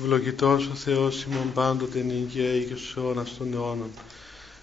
Ευλογητός ο Θεός ημών πάντοτε νικαίη και στους αιώνας των αιώνων.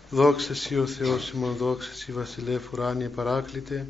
Δόξα Εσύ ο Θεός ημών, δόξα Εσύ βασιλεύ ουράνιε παράκλητε,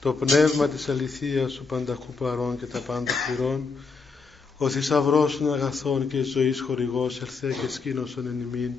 το πνεύμα της αληθείας σου πανταχού παρών και τα πάντα πληρών, ο θησαυρός των αγαθών και ζωής χορηγός ερθέ και σκήνωσον εν ημίν,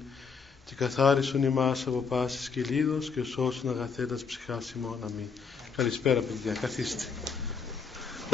και καθάρισον ημάς από πάσης κυλίδος και σώσον αγαθέτας ψυχάς ημών. Αμήν. Καλησπέρα παιδιά, καθίστε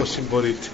όσοι μπορείτε.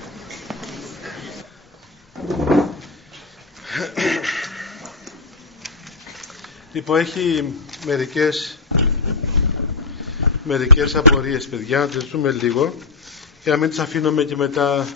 Λοιπόν, έχει μερικές, μερικές απορίες, παιδιά, να τις δούμε λίγο, για να μην τις αφήνουμε και μετά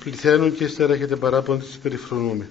πληθαίνουν και ύστερα έχετε παράπονο τις περιφρονούμε.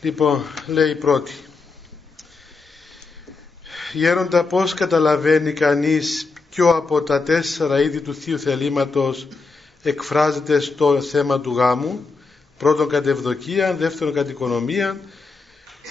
Λοιπόν, λέει η πρώτη. Γέροντα, πώς καταλαβαίνει κανείς ποιο από τα τέσσερα είδη του Θείου Θελήματος εκφράζεται στο θέμα του γάμου; Πρώτον κατά ευδοκία, δεύτερον κατά οικονομία,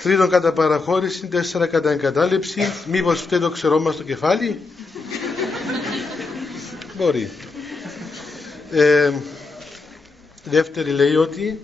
τρίτον κατά παραχώρηση, τέσσερα κατά εγκατάλειψη. Μήπως φταίει το ξερό μας στο κεφάλι; Μπορεί. Ε, δεύτερη λέει ότι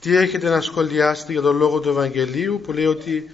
τι έχετε να σχολιάσετε για τον λόγο του Ευαγγελίου που λέει ότι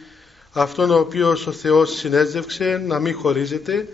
αυτόν ο οποίος ο Θεός συνέζευξε να μην χωρίζεται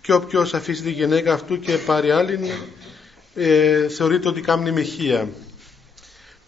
και όποιος αφήσει τη γυναίκα αυτού και πάρει άλλη ε, θεωρείται ότι κάνει μοιχεία.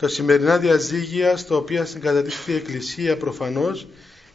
Τα σημερινά διαζύγια στα οποία συγκατατίθεται η Εκκλησία προφανώς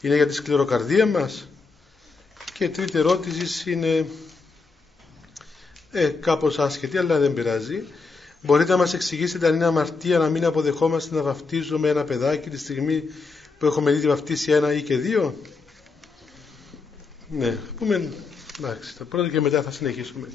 είναι για τη σκληροκαρδία μας και η τρίτη ερώτηση είναι ε, κάπως άσχετη αλλά δεν πειράζει. Μπορείτε να μας εξηγήσετε αν είναι αμαρτία να μην αποδεχόμαστε να βαφτίζουμε ένα παιδάκι τη στιγμή που έχουμε ήδη βαφτίσει ένα ή και δύο; Ναι, πούμε εντάξει, τα πρώτα και μετά θα συνεχίσουμε.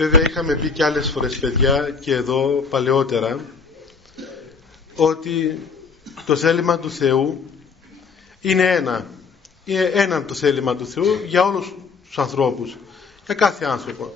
Βέβαια είχαμε πει και άλλες φορές παιδιά και εδώ παλαιότερα ότι το θέλημα του Θεού είναι ένα. Είναι ένα το θέλημα του Θεού για όλους τους ανθρώπους. Για κάθε άνθρωπο.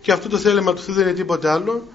Και αυτό το θέλημα του Θεού δεν είναι τίποτε άλλο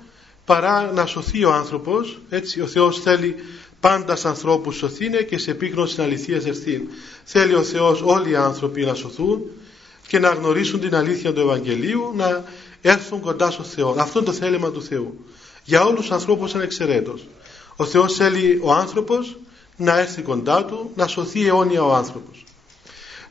παρά να σωθεί ο άνθρωπος. Έτσι ο Θεός θέλει πάντα σαν ανθρώπους σωθήνε και σε επίγνωση αληθείας ερθήν. Θέλει ο Θεός όλοι οι άνθρωποι να σωθούν και να γνωρίσουν την αλήθεια του Ευαγγελίου, να έρθουν κοντά στο Θεό. Αυτό είναι το θέλημα του Θεού. Για όλους τους ανθρώπους ανεξαιρέτως. Ο Θεός θέλει ο άνθρωπος να έρθει κοντά του, να σωθεί αιώνια ο άνθρωπος.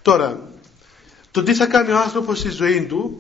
Τώρα, το τι θα κάνει ο άνθρωπος στη ζωή του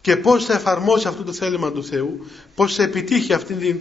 και πώς θα εφαρμόσει αυτό το θέλημα του Θεού, πώς θα επιτύχει αυτή την,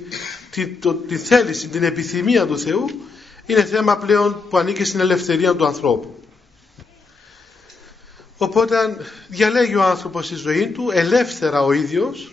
τη, το, τη θέληση, την επιθυμία του Θεού, είναι θέμα πλέον που ανήκει στην ελευθερία του ανθρώπου. Οπότε διαλέγει ο άνθρωπος στη ζωή του ελεύθερα ο ίδιος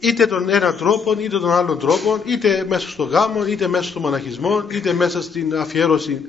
είτε τον ένα τρόπο είτε τον άλλον τρόπο είτε μέσα στο γάμο είτε μέσα στο μοναχισμό είτε μέσα στην αφιέρωση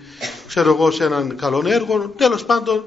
ξέρω εγώ σε έναν καλό έργο τέλος πάντων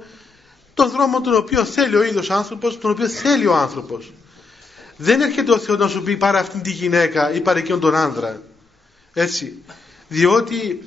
τον δρόμο τον οποίο θέλει ο ίδιος άνθρωπος τον οποίο θέλει ο άνθρωπος. Δεν έρχεται ο Θεός να σου πει πάρε αυτήν τη γυναίκα ή πάρε εκείνον τον άντρα έτσι. Διότι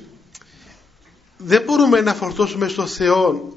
δεν μπορούμε να φορτώσουμε στο Θεό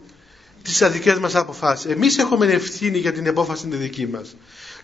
τις αδικές μας αποφάσεις. Εμείς έχουμε ευθύνη για την απόφαση τη δική μας.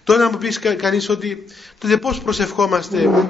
Τώρα να μου πεις κα, κανείς ότι τότε πώς προσευχόμαστε,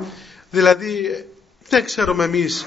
δηλαδή δεν ξέρουμε εμείς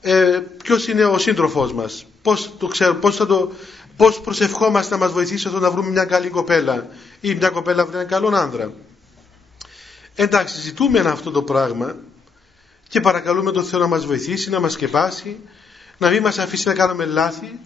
ε, ποιος είναι ο σύντροφός μας, πώς, το ξέρω, πώς, θα το, πώς προσευχόμαστε να μας βοηθήσει να βρούμε μια καλή κοπέλα ή μια κοπέλα βρει έναν καλό άντρα. Εντάξει, ζητούμε αυτό το πράγμα και παρακαλούμε τον Θεό να μας βοηθήσει, να μας σκεπάσει, να μην μας αφήσει να κάνουμε λάθη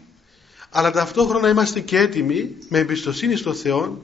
αλλά ταυτόχρονα είμαστε και έτοιμοι με εμπιστοσύνη στο Θεό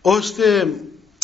ώστε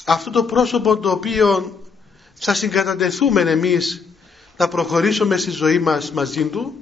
αυτό το πρόσωπο το οποίο θα συγκατατεθούμε εμείς να προχωρήσουμε στη ζωή μας μαζί του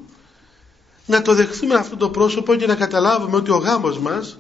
να το δεχθούμε αυτό το πρόσωπο και να καταλάβουμε ότι ο γάμος μας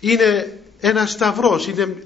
είναι ένας σταυρός είναι,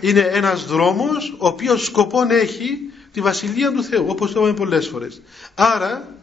είναι ένας δρόμος ο οποίος σκοπό έχει τη Βασιλεία του Θεού όπως το είπαμε πολλές φορές. Άρα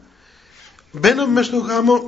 μπαίνουμε μέσα στο γάμο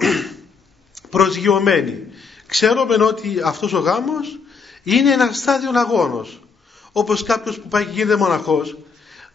προσγειωμένοι. Ξέρουμε ότι αυτός ο γάμος είναι ένα στάδιο αγώνος. Όπως κάποιος που πάει και γίνεται μοναχός,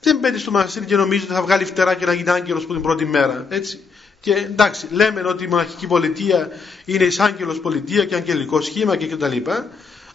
δεν μπαίνει στο μοναστήρι και νομίζει ότι θα βγάλει φτερά και να γίνει άγγελος που την πρώτη μέρα. Έτσι. Και εντάξει, λέμε ότι η μοναχική πολιτεία είναι εις άγγελος πολιτεία και αγγελικό σχήμα και κτλ.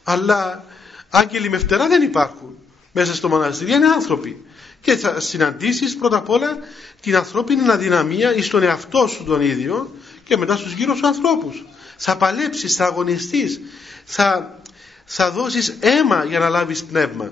Αλλά άγγελοι με φτερά δεν υπάρχουν μέσα στο μοναστήρι, είναι άνθρωποι. Και θα συναντήσεις πρώτα απ' όλα την ανθρώπινη αδυναμία εις τον εαυτό σου τον ίδιο και μετά στους γύρω σου ανθρώπους. θα παλέψεις, θα αγωνιστείς, θα, θα δώσεις αίμα για να λάβεις πνεύμα.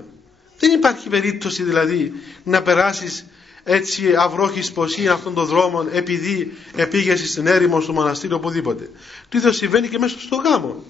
Δεν υπάρχει περίπτωση δηλαδή να περάσεις έτσι αυρόχης ποσή αυτών των δρόμων επειδή επήγεσαι στην έρημο, στο μοναστήριο, οπουδήποτε. Το ίδιο συμβαίνει και μέσα στο γάμο.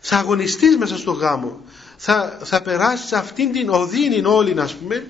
Θα αγωνιστείς μέσα στο γάμο. Θα, θα περάσεις αυτήν την οδύνη όλη, ας πούμε,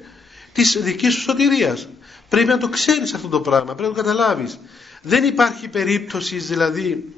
της δικής σου σωτηρίας. Πρέπει να το ξέρεις αυτό το πράγμα, πρέπει να το καταλάβεις. Δεν υπάρχει περίπτωση δηλαδή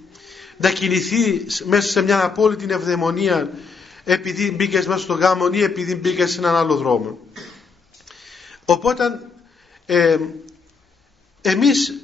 να κινηθεί μέσα σε μια απόλυτη ευδαιμονία επειδή μπήκες μέσα στο γάμο ή επειδή μπήκες σε έναν άλλο δρόμο. Οπότε ε, εμείς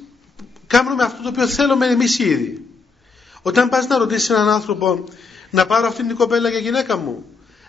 κάνουμε αυτό το οποίο θέλουμε εμείς ήδη. Όταν πας να ρωτήσεις έναν άνθρωπο να πάρω αυτήν την κοπέλα για γυναίκα μου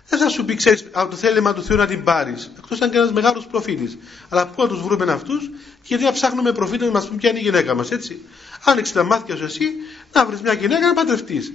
δεν θα σου πει, ξέρεις, από το θέλημα του Θεού να την πάρεις. Εκτός αν και ένας μεγάλος προφήτης. Αλλά πού να τους βρούμε αυτούς, γιατί να ψάχνουμε προφήτη να μας πούμε ποια είναι η γυναίκα μας, έτσι. Άνοιξε τα μάτια σου εσύ να βρεις μια γυναίκα να παντρευτείς.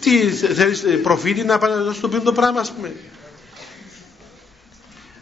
Τι θέλεις ε, προφήτη να, να σου πει το πράγμα, ας πούμε.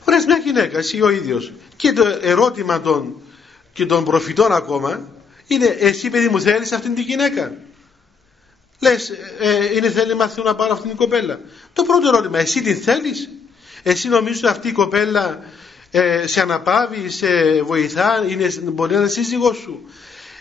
Βρες μια γυναίκα, εσύ ο ίδιος. Και το ερώτημα των, και των προφητών ακόμα είναι, εσύ παιδί μου θέλεις αυτήν την γυναίκα; Λες, ε, είναι θέλημα Θεού να πάρω αυτήν την κοπέλα. Το πρώτο ερώτημα, εσύ την θέλεις; Εσύ νομίζεις ότι αυτή η κοπέλα ε, σε αναπαύει, σε βοηθά, είναι, μπορεί να είναι σύζυγός σου;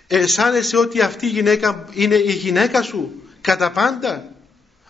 Αισθάνεσαι ότι αυτή η γυναίκα είναι η γυναίκα σου κατά πάντα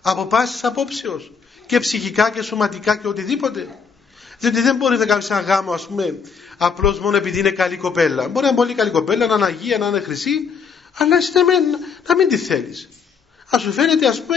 από πάσης απόψεως και ψυχικά και σωματικά και οτιδήποτε. Διότι δεν μπορεί να κάνεις ένα γάμο, ας πούμε, απλώς μόνο επειδή είναι καλή κοπέλα. Μπορεί να είναι πολύ καλή κοπέλα, να είναι αγία, να είναι χρυσή, αλλά εσύ να μην τη θέλεις θα σου φαίνεται ας πούμε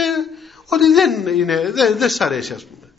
ότι δεν, είναι, δεν, δεν σ' αρέσει ας πούμε.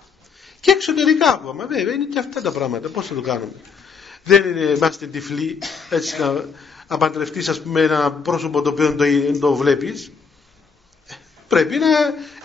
Και εξωτερικά ακόμα βέβαια είναι και αυτά τα πράγματα. Πώς θα το κάνουμε. Δεν είναι, είμαστε τυφλοί έτσι να απαντρευτείς ας πούμε ένα πρόσωπο το οποίο το, το βλέπεις. Πρέπει να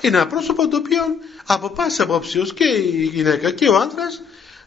είναι ένα πρόσωπο το οποίο από πάση απόψεως και η γυναίκα και ο άντρας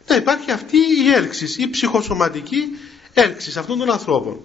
να υπάρχει αυτή η έλξη, η ψυχοσωματική έλξη αυτών των ανθρώπων.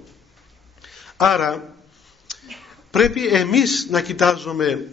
Άρα πρέπει εμείς να κοιτάζουμε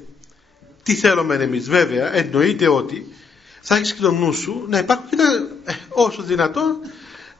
τι θέλουμε εμείς. Βέβαια, εννοείται ότι θα έχεις και το νου σου να υπάρχουν και τα, ε, όσο δυνατόν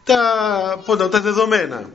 τα, τα δεδομένα.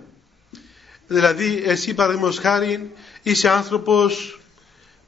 Δηλαδή, εσύ παραδείγματος χάρη είσαι άνθρωπος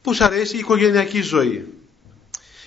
που σου αρέσει η οικογενειακή ζωή.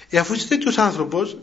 Ε, αφού είσαι τέτοιος άνθρωπος,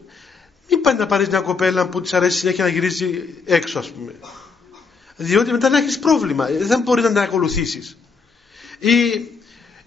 μην πάει να πάρεις μια κοπέλα που της αρέσει συνέχεια να γυρίζει έξω, ας πούμε. Διότι μετά να έχεις πρόβλημα. Δεν μπορεί να την ακολουθήσεις ή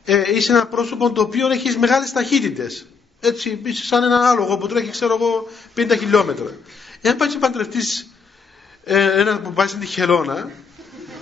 ε, είσαι ένα πρόσωπο το οποίο έχεις μεγάλες ταχύτητες. Έτσι είσαι σαν ένα άλογο που τρέχει ξέρω εγώ 50 χιλιόμετρα. Εάν πάει και παντρευτείς ε, ένα που πάει στην χελώνα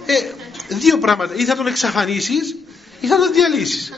ε, δύο πράγματα. Ή θα τον εξαφανίσεις ή θα τον διαλύσεις.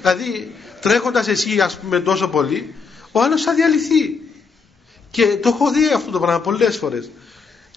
Δηλαδή τρέχοντας εσύ ας πούμε τόσο πολύ ο άλλος θα διαλυθεί. Και το έχω δει αυτό το πράγμα πολλές φορές.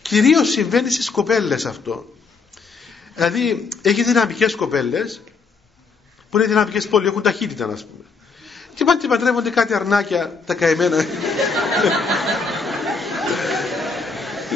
Κυρίως συμβαίνει στις κοπέλες αυτό. Δηλαδή έχει δυναμικές κοπέλες που είναι δυναμικές πόλη, έχουν ταχύτητα, α πούμε. Και πάνε και παντρεύονται κάτι αρνάκια τα καημένα.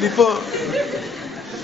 λοιπόν,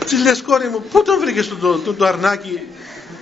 της λες κόρη μου, πού τον βρήκες το, το, το, αρνάκι,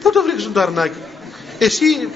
πού τον βρήκες το αρνάκι; Εσύ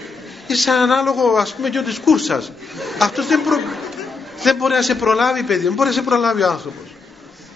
είσαι ανάλογο, ας πούμε, και ο τη κούρσα. Αυτός δεν, δεν μπορεί να σε προλάβει, παιδί, δεν μπορεί να σε προλάβει ο άνθρωπος.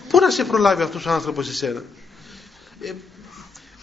Πού να σε προλάβει αυτός ο άνθρωπος εσένα; Ε,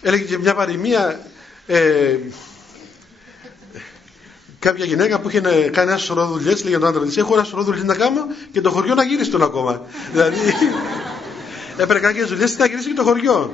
έλεγε και μια παροιμία, ε, κάποια γυναίκα που είχε κάνει ένα σωρό δουλειές, λέγε τον άντρα της: Έχω ένα σωρό δουλειές να κάνω και το χωριό να γυρίσει τον ακόμα. δηλαδή έπρεπε να κάνει δουλειέ να γυρίσει και το χωριό.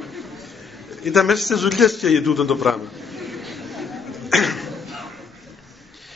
Ήταν μέσα στις δουλειές και τούτο το πράγμα.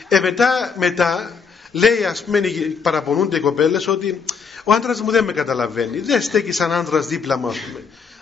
ε, μετά, μετά λέει, ας πούμε, παραπονούνται οι κοπέλες ότι ο άντρας μου δεν με καταλαβαίνει. Δεν στέκει σαν άντρας δίπλα μου, ας πούμε.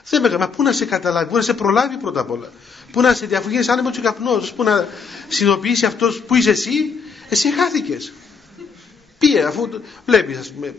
Δεν με, μα πού να σε καταλάβει, πού να σε προλάβει πρώτα απ' όλα. Πού να σε διαφυγεί άνεμος και καπνός, πού να συνειδητοποιήσει αυτός που είσαι εσύ, εσύ χάθηκες. Πήγε, αφού βλέπεις, ας πούμε,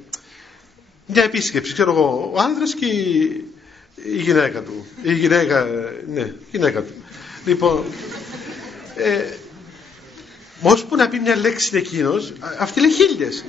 μια επίσκεψη, ξέρω εγώ, ο άνδρας και η, η γυναίκα του. Η γυναίκα, ναι, η γυναίκα του. Λοιπόν, ε, που να πει μια λέξη εκείνος, αυτή λέει χίλιες.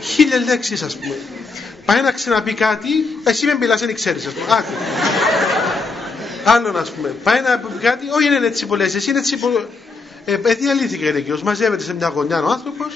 Χίλιες λέξεις, ας πούμε. Πάει να ξαναπεί κάτι, εσύ με μιλάς, δεν ξέρεις, ας πούμε. Άκου. Άλλον, ας πούμε. Πάει να πει κάτι, όχι είναι έτσι πολλές, εσύ είναι έτσι πολλές. Ε, ε, διαλύθηκε εκεί, μαζεύεται σε μια γωνιά ο άνθρωπος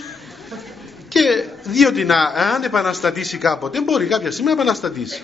και διότι να, αν επαναστατήσει κάποτε, μπορεί κάποια στιγμή να επαναστατήσει.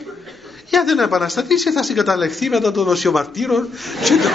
Ή αν δεν επαναστατήσει θα συγκαταλεχθεί μετά των οσιομαρτύρων και το...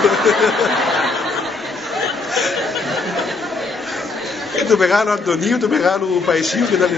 του μεγάλου Αντωνίου, του μεγάλου Παϊσίου κτλ.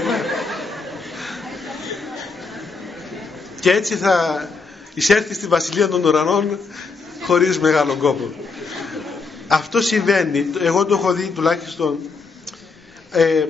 Και έτσι θα εισέλθει στη βασιλεία των ουρανών χωρίς μεγάλο κόπο. Αυτό συμβαίνει, εγώ το έχω δει τουλάχιστον ε,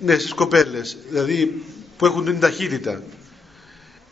ναι, στις κοπέλες, δηλαδή που έχουν την ταχύτητα.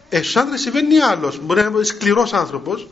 Ε, στους άντρες συμβαίνει άλλος, μπορεί να είναι σκληρός άνθρωπος,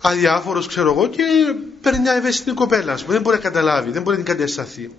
αδιάφορος ξέρω εγώ και παίρνει μια ευαίσθητη κοπέλα, που δεν μπορεί να καταλάβει, δεν μπορεί να την κατεσταθεί.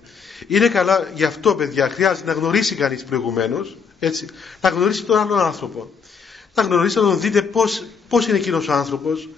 Είναι καλά γι' αυτό παιδιά, χρειάζεται να γνωρίσει κανείς προηγουμένως, έτσι, να γνωρίσει τον άλλον άνθρωπο. Να γνωρίσει, να τον δείτε πώς, πώς είναι εκείνος ο άνθρωπος,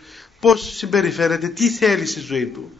πώς συμπεριφέρεται, τι θέλει στη ζωή του.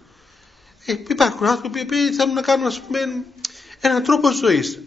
Ε, υπάρχουν άνθρωποι που θέλουν να κάνουν ας πούμε έναν τρόπο ζωής.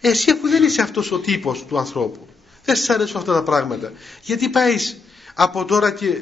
Εσύ αφού δεν είσαι αυτός ο τύπος του ανθρώπου, δεν σας αρέσουν αυτά τα πράγματα. Γιατί πάεις από τώρα και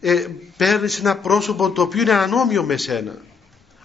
ε, παίρνεις ένα πρόσωπο το οποίο είναι ανώμιο με σένα.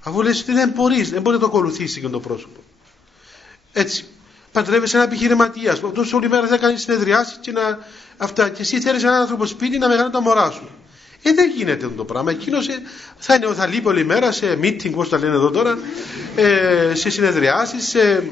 Αφού λες ότι δεν μπορείς, δεν μπορεί να το ακολουθήσει και το πρόσωπο. Έτσι. Παντρεύεσαι ένα επιχειρηματία. Αυτός όλη μέρα θα κάνει συνεδριάσεις και να. Αυτά. Και εσύ θέλεις έναν άνθρωπο σπίτι να μεγαλώνει τα μωρά σου. Ε, δεν γίνεται αυτό το πράγμα. Εκείνος ε, θα, είναι, θα λείπει όλη μέρα σε meeting, πώς τα λένε εδώ τώρα, ε, σε συνεδριάσεις, σε,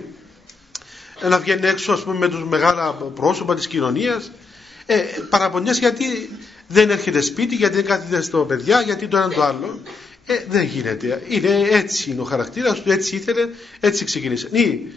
ε, να βγαίνει έξω ας πούμε, με τους μεγάλα πρόσωπα της κοινωνίας. Ε, παραπονιές γιατί δεν έρχεται σπίτι, γιατί δεν κάθεται στο παιδιά, γιατί το ένα το άλλο. Ε, δεν γίνεται. Είναι έτσι είναι ο χαρακτήρας του, έτσι ήθελε, έτσι ξεκίνησε. Ή,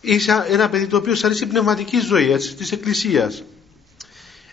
είσαι ένα παιδί το οποίο σα αρέσει η πνευματική ζωή έτσι, της Εκκλησίας.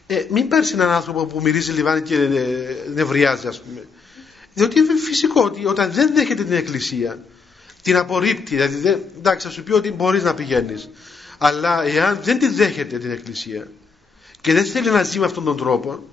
Ε, μην πάρεις έναν άνθρωπο που μυρίζει λιβάνι και ε, νευριάζει, ας πούμε. Διότι είναι φυσικό ότι όταν δεν δέχεται την Εκκλησία, την απορρίπτει, δηλαδή δεν, εντάξει, θα σου πει ότι μπορείς να πηγαίνεις. Αλλά εάν δεν τη δέχεται την Εκκλησία και δεν θέλει να ζει με αυτόν τον τρόπο,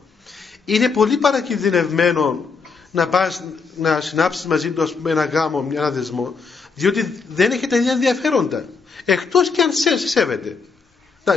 είναι πολύ παρακινδυνευμένο να πας να συνάψεις μαζί του ας πούμε ένα γάμο, ένα δεσμό διότι δεν έχει τα ίδια ενδιαφέροντα εκτός και αν σε σέβεται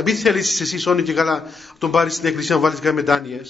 μην θέλεις εσύ όνει και καλά τον πάρεις στην εκκλησία να βάλεις μετάνοιε,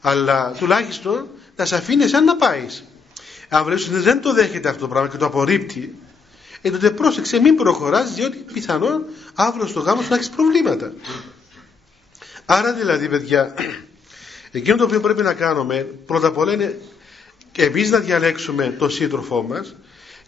αλλά τουλάχιστον να σε αφήνει αν να πάεις. Αν βρει ότι δεν το δέχεται αυτό το πράγμα και το απορρίπτει, ε, τότε πρόσεξε, μην προχωράς, διότι πιθανόν αύριο στο γάμο σου να έχεις προβλήματα. Άρα δηλαδή, παιδιά, εκείνο το οποίο πρέπει να κάνουμε πρώτα απ' όλα είναι εμείς να διαλέξουμε τον σύντροφό μας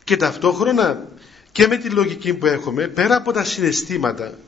και ταυτόχρονα και με τη λογική που έχουμε, πέρα από τα συναισθήματα,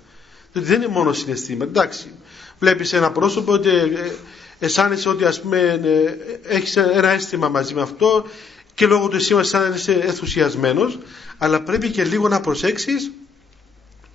διότι δεν είναι μόνο συναισθήματα. Εντάξει, βλέπεις ένα πρόσωπο και ε, αισθάνεσαι ότι ας πούμε ε, έχεις ένα αίσθημα μαζί με αυτό και λόγω του εσύ αισθάνεσαι ενθουσιασμένος αλλά πρέπει και λίγο να προσέξεις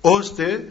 ώστε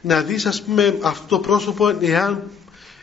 να δεις ας πούμε αυτό το πρόσωπο εάν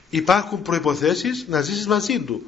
υπάρχουν προϋποθέσεις να ζήσεις μαζί του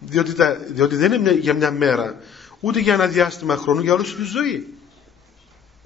διότι, τα, διότι δεν είναι για μια μέρα ούτε για ένα διάστημα χρόνου για όλη σου τη ζωή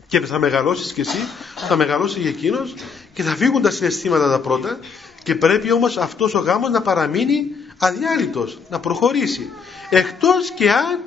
και θα μεγαλώσεις κι εσύ, θα μεγαλώσει και εκείνος και θα φύγουν τα συναισθήματα τα πρώτα και πρέπει όμως αυτός ο γάμος να παραμείνει αδιάλειτος, να προχωρήσει. Εκτός και αν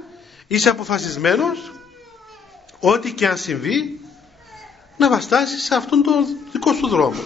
είσαι αποφασισμένος ό,τι και αν συμβεί να βαστάσεις σε αυτόν τον δικό σου δρόμο.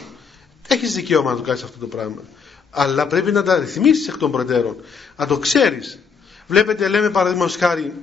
Έχεις δικαίωμα να το κάνεις αυτό το πράγμα. Αλλά πρέπει να τα ρυθμίσεις εκ των προτέρων. Να το ξέρεις. Βλέπετε λέμε παραδείγματος χάρη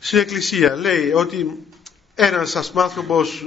στην εκκλησία λέει ότι ένας ας πούμε άνθρωπος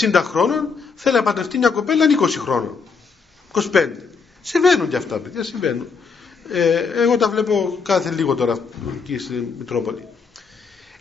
60 ε, χρόνων θέλει να παντρευτεί μια κοπέλα 20 χρόνων. 25 συμβαίνουν και αυτά παιδιά συμβαίνουν. Ε, εγώ τα βλέπω κάθε λίγο τώρα εκεί στην Μητρόπολη.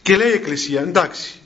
Και λέει η Εκκλησία εντάξει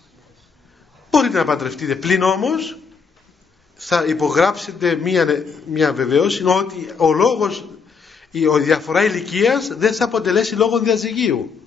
μπορείτε να παντρευτείτε. Πλην όμως θα υπογράψετε μια, μια βεβαίωση ότι ο λόγος η, η διαφορά ηλικίας δεν θα αποτελέσει λόγο διαζυγίου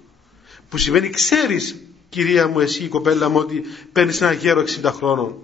που σημαίνει ξέρεις κυρία μου εσύ η κοπέλα μου ότι παίρνεις ένα γέρο 60 χρόνων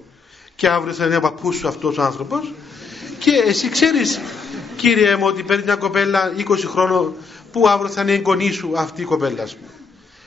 και αύριο θα είναι ο παππούς σου αυτός ο άνθρωπος και εσύ ξέρεις κύριε μου ότι παίρνεις μια κοπέλα 20 χρόνων που αύριο θα είναι εγγονή σου αυτή η κοπέλα σου.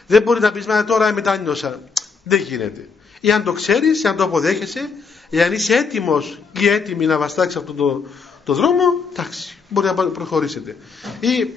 Δεν μπορεί να πεις μα τώρα μετάνιωσα. Δεν γίνεται. Ή αν το ξέρεις, αν το αποδέχεσαι, εάν είσαι έτοιμος ή έτοιμη να βαστάξεις αυτόν το, το δρόμο, εντάξει, μπορεί να προχωρήσετε. Ή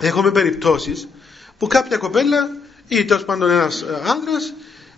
έχουμε περιπτώσεις που κάποια κοπέλα ή τέλος πάντων ένας ε, άνδρας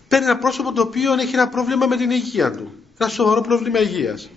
παίρνει ένα πρόσωπο το οποίο έχει ένα πρόβλημα με την υγεία του. Ένα σοβαρό πρόβλημα υγείας.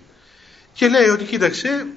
Και λέει ότι κοίταξε,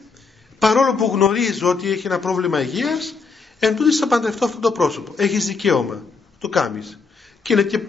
παρόλο που γνωρίζω ότι έχει ένα πρόβλημα υγείας, εν τούτης θα παντρευτώ αυτό το πρόσωπο. Έχεις δικαίωμα. Το κάνεις. Και είναι και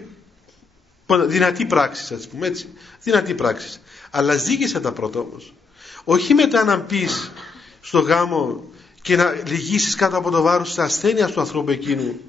δυνατή πράξη, ας πούμε έτσι. Δυνατή πράξη. Αλλά ζήγησε τα πρώτα όμως. Όχι μετά να πει στο γάμο και να λυγίσεις κάτω από το βάρος της ασθένειας του ανθρώπου εκείνου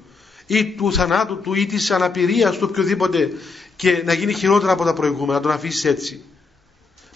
ή του θανάτου του ή της αναπηρίας του οποιοδήποτε και να γίνει χειρότερα από τα προηγούμενα, να τον αφήσεις έτσι.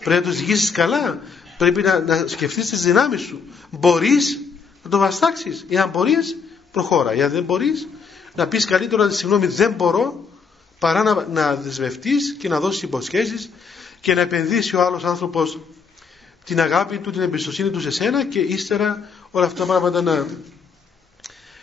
Πρέπει να το ζυγίσεις καλά. Πρέπει να, να σκεφτείς τις δυνάμεις σου. Μπορείς να το βαστάξεις. Εάν μπορείς, προχώρα. Εάν δεν μπορείς, να πεις καλύτερα συγγνώμη, δεν μπορώ, παρά να, να δεσμευτείς και να δώσεις υποσχέσεις και να επενδύσει ο άλλος άνθρωπος την αγάπη του, την εμπιστοσύνη του σε σένα και ύστερα όλα αυτά τα πράγματα να,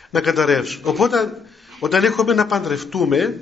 να καταρρεύσουν. Οπότε όταν έχουμε να παντρευτούμε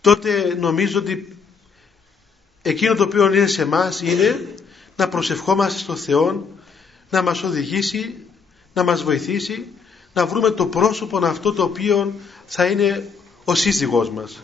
τότε νομίζω ότι εκείνο το οποίο είναι σε εμάς είναι να προσευχόμαστε στο Θεό να μας οδηγήσει, να μας βοηθήσει να βρούμε το πρόσωπο αυτό το οποίο θα είναι ο σύζυγός μας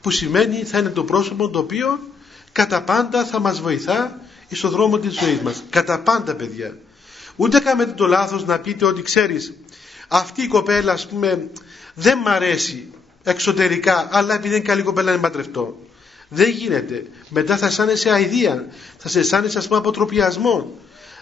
που σημαίνει θα είναι το πρόσωπο το οποίο κατά πάντα θα μας βοηθά στον δρόμο της ζωής μας. Κατά πάντα παιδιά. Ούτε κάνετε το λάθος να πείτε ότι ξέρεις αυτή η κοπέλα ας πούμε δεν μ' αρέσει εξωτερικά αλλά επειδή είναι καλή κοπέλα είναι παντρευτό δεν γίνεται. Μετά θα αισθάνεσαι αηδία. Θα σε αισθάνεσαι ας πούμε αποτροπιασμό.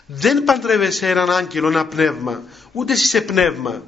Δεν παντρεύεσαι έναν άγγελο, ένα πνεύμα. Ούτε εσύ σε πνεύμα.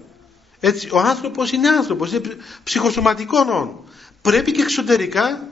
Έτσι, ο άνθρωπος είναι άνθρωπος είναι ψυχοσωματικό νόν. Πρέπει και εξωτερικά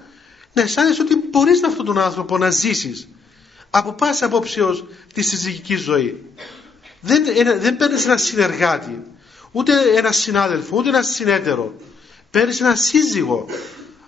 να αισθάνεσαι ότι μπορείς με αυτόν τον άνθρωπο να ζήσεις από πάσα απόψεως τη συζυγική ζωή. Δεν, δεν παίρνεις ένα συνεργάτη ούτε ένα συνάδελφο ούτε ένα συνέτερο παίρνεις ένα σύζυγο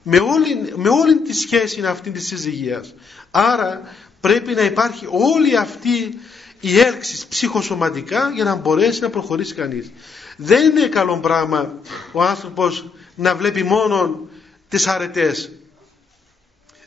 με όλη, με όλη τη σχέση αυτή της συζυγίας άρα πρέπει να υπάρχει όλη αυτή η έλξης ψυχοσωματικά για να μπορέσει να προχωρήσει κανείς. Δεν είναι καλό πράγμα ο άνθρωπος να βλέπει μόνο τις αρετές.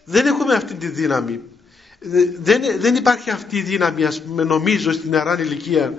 Δεν έχουμε αυτή τη δύναμη. Δεν, δεν υπάρχει αυτή η δύναμη ας πούμε, νομίζω στην νεαρά ηλικία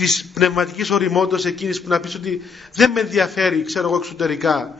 της πνευματικής οριμότητας εκείνης που να πεις ότι δεν με ενδιαφέρει ξέρω εγώ εξωτερικά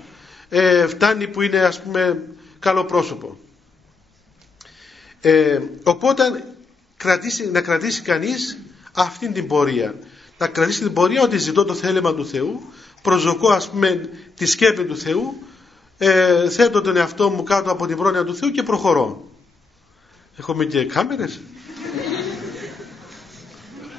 ε, φτάνει που είναι ας πούμε καλό πρόσωπο. Ε, οπότε κρατήσει, να κρατήσει κανείς αυτήν την πορεία. Να κρατήσει την πορεία ότι ζητώ το θέλημα του Θεού προσδοκώ ας πούμε τη σκέπη του Θεού ε, θέτω τον εαυτό μου κάτω από την πρόνοια του Θεού και προχωρώ. Έχουμε και κάμερες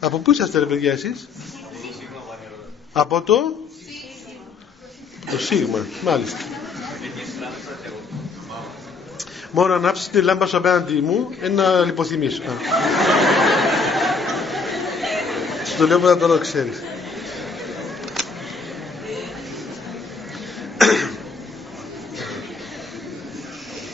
από πού είσαστε ρε παιδιά εσείς; Από το; Το Σίγμα μάλιστα. Μόνο ανάψεις τη λάμπα σου απέναντι μου να λιποθυμίσω το λέω που να το ξέρεις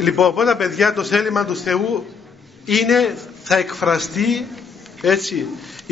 λοιπόν οπότε παιδιά το θέλημα του Θεού είναι θα εκφραστεί έτσι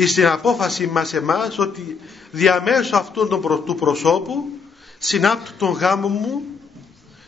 στην απόφαση μας εμάς ότι διαμέσου αυτού του προσώπου συνάπτω τον γάμο μου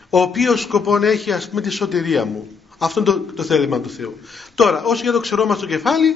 ο οποίος σκοπό έχει ας πούμε τη σωτηρία μου. Αυτό είναι το, το θέλημα του Θεού. Τώρα όσο για το ξερό στο κεφάλι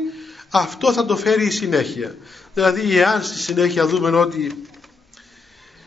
αυτό θα το φέρει η συνέχεια. Δηλαδή εάν στη συνέχεια δούμε ότι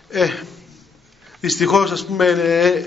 ε, δυστυχώς ας πούμε ε,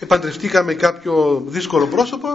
επαντρευτήκαμε κάποιο δύσκολο πρόσωπο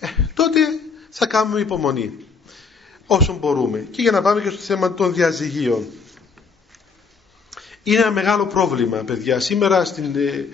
ε, τότε θα κάνουμε υπομονή όσο μπορούμε και για να πάμε και στο θέμα των διαζυγίων. Είναι ένα μεγάλο πρόβλημα παιδιά. Σήμερα στην, ε,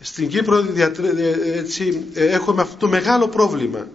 στην Κύπρο ε, έτσι, έχουμε αυτό το μεγάλο πρόβλημα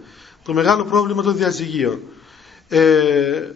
το μεγάλο πρόβλημα των διαζυγίων. Ε,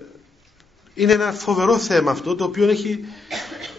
είναι ένα φοβερό θέμα αυτό το οποίο έχει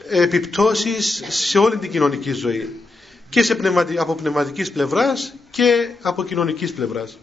επιπτώσεις σε όλη την κοινωνική ζωή. Και σε πνευματι... από πνευματικής πλευράς και από κοινωνικής πλευράς.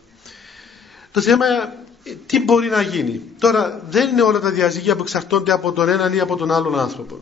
Το θέμα τι μπορεί να γίνει. Τώρα δεν είναι όλα τα διαζύγια που εξαρτώνται από τον έναν ή από τον άλλον άνθρωπο.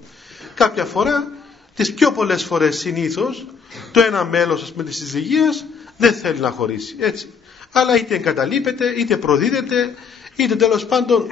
Κάποια φορά, τις πιο πολλές φορές συνήθως, το ένα μέλος ας πούμε της συζυγίας δεν θέλει να χωρίσει. Έτσι. Αλλά είτε εγκαταλείπεται, είτε προδίδεται, είτε τέλος πάντων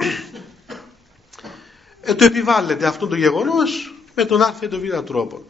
ε, το επιβάλλεται αυτό το γεγονός με τον α ή τον β τρόπο.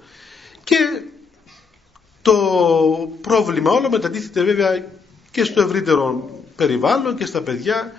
Και το πρόβλημα όλο μετατίθεται βέβαια και στο ευρύτερο περιβάλλον και στα παιδιά.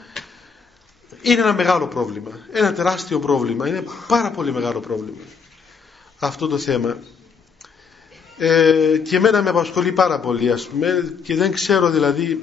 Είναι ένα μεγάλο πρόβλημα. Ένα τεράστιο πρόβλημα. Είναι πάρα πολύ μεγάλο πρόβλημα. Αυτό το θέμα. Ε, και εμένα με απασχολεί πάρα πολύ ας πούμε και δεν ξέρω δηλαδή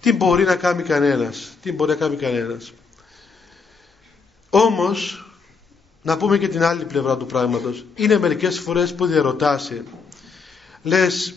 τι μπορεί να κάνει κανένας. Τι μπορεί να κάνει κανένας. Όμως να πούμε και την άλλη πλευρά του πράγματος. Είναι μερικές φορές που διαρωτάσαι λες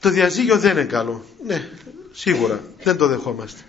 το διαζύγιο δεν είναι καλό ναι σίγουρα δεν το δεχόμαστε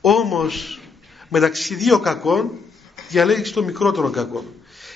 όμως μεταξύ δύο κακών διαλέγεις το μικρότερο κακό.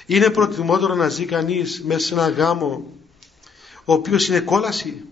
Είναι προτιμότερο να ζει κανείς μέσα σε ένα γάμο ο οποίος είναι κόλαση.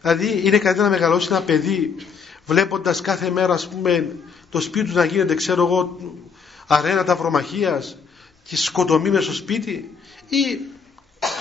Δηλαδή είναι καλύτερα να μεγαλώσει ένα παιδί βλέποντας κάθε μέρα ας πούμε το σπίτι του να γίνεται ξέρω εγώ αρένα ταυρομαχίας και σκοτωμή μέσα στο σπίτι ή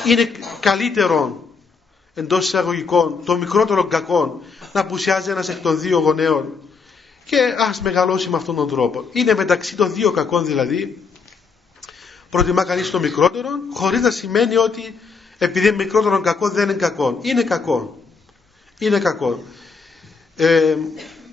είναι καλύτερο εντός εισαγωγικών των μικρότερων κακών να απουσιάζει ένας εκ των δύο γονέων και ας μεγαλώσει με αυτόν τον τρόπο. Είναι μεταξύ των δύο κακών δηλαδή προτιμά κανείς το μικρότερο χωρίς να σημαίνει ότι επειδή είναι μικρότερο κακό δεν είναι κακό. Είναι κακό. Είναι κακό. Ε,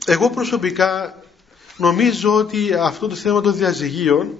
εγώ προσωπικά νομίζω ότι αυτό το θέμα των διαζυγίων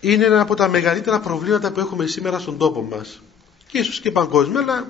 είναι ένα από τα μεγαλύτερα προβλήματα που έχουμε σήμερα στον τόπο μας και ίσως και παγκόσμια αλλά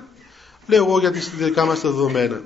λέω εγώ γιατί στη δικά μας τα δεδομένα.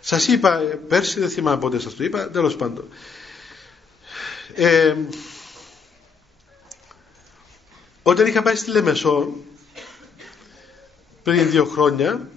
Σας είπα πέρσι δεν θυμάμαι πότε σας το είπα τέλος πάντων. Ε, όταν είχα πάει στη Λεμεσό πριν δύο χρόνια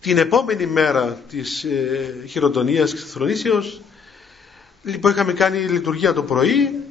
την επόμενη μέρα της ε, χειροτονίας και της θρονήσεως λοιπόν είχαμε κάνει λειτουργία το πρωί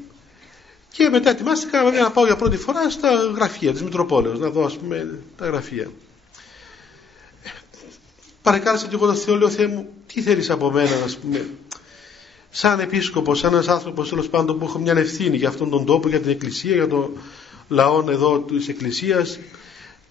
και μετά ετοιμάστηκα να πάω για πρώτη φορά στα γραφεία της Μητροπόλεως να δω ας πούμε τα γραφεία παρεκάλεσα και εγώ το Θεό λέω Θεέ μου τι θέλεις από μένα ας πούμε σαν επίσκοπος, σαν ένας άνθρωπος τέλος πάντων που έχω μια ευθύνη για αυτόν τον τόπο, για την Εκκλησία, για το λαό εδώ της Εκκλησίας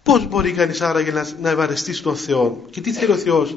Πώς μπορεί κανείς άραγε να, να ευαρεστήσει τον Θεό και τι θέλει ο Θεός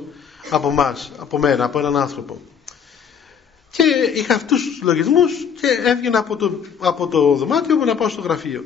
από μας, από μένα, από έναν άνθρωπο; Και είχα αυτούς τους λογισμούς και έβγαινα από το, από το δωμάτιο μου να πάω στο γραφείο.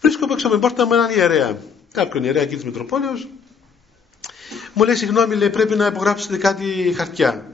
Βρίσκομαι έξω με πόρτα με έναν ιερέα, κάποιον ιερέα εκεί της Μητροπόλεως. Μου λέει συγγνώμη, λέει, πρέπει να υπογράψετε κάτι χαρτιά.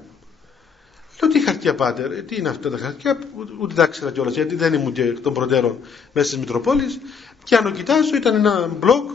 Λέω τι χαρτιά πάτερ, ε, τι είναι αυτά τα χαρτιά, ούτε τα ήξερα κιόλας γιατί δεν ήμουν και των προτέρων μέσα της Μητροπόλης. Και αν το κοιτάζω ήταν ένα μπλοκ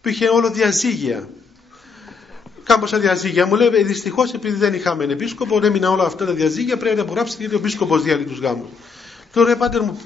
που είχε όλο διαζύγια. Κάμποσα διαζύγια. Μου λέει «Ε, δυστυχώς επειδή δεν είχαμε επίσκοπο, έμεινα όλα αυτά τα διαζύγια, πρέπει να υπογράψετε γιατί ο επίσκοπος διάλει τους γάμους. Τώρα ρε πάτερ μου,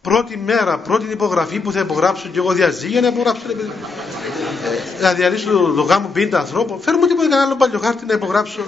πρώτη μέρα, πρώτη υπογραφή που θα υπογράψω και εγώ διαζύγια να υπογράψω. Ρε, ε, να διαλύσω το, το γάμο 50 ανθρώπων. Φέρουμε τίποτα κανένα άλλο παλιό χάρτη να υπογράψω.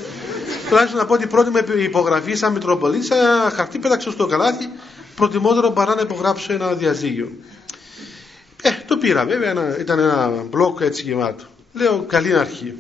Τουλάχιστον να πω ότι πρώτη με υπογραφή σαν Μητροπολίτη, σαν χαρτί πέταξε στο καλάθι, προτιμότερο παρά να υπογράψω ένα διαζύγιο. Ε, το πήρα βέβαια, ένα, ήταν ένα μπλοκ έτσι γεμάτο. Λέω καλή αρχή.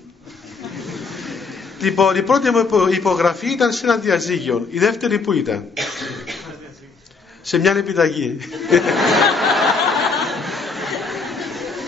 Λοιπόν, η πρώτη μου υπογραφή ήταν σε ένα διαζύγιο. Η δεύτερη που ήταν; σε μια επιταγή.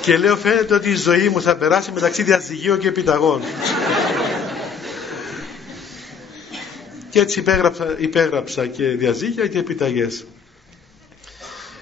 και λέω φαίνεται ότι η ζωή μου θα περάσει μεταξύ διαζυγίων και επιταγών. και έτσι υπέγραψα, υπέγραψα και διαζύγια και επιταγές.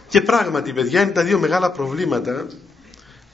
Και πράγματι, παιδιά, είναι τα δύο μεγάλα προβλήματα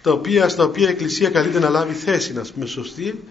τα οποία, στα οποία η Εκκλησία καλείται να λάβει θέση, να πούμε, σωστή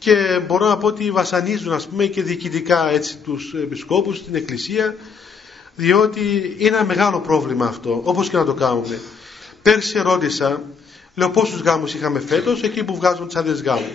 και μπορώ να πω ότι βασανίζουν, ας πούμε, και διοικητικά έτσι τους επισκόπους στην Εκκλησία διότι είναι ένα μεγάλο πρόβλημα αυτό, όπως και να το κάνουμε. Πέρσι ρώτησα, λέω πόσους γάμους είχαμε φέτος, εκεί που βγάζουν τις άδειες γάμου;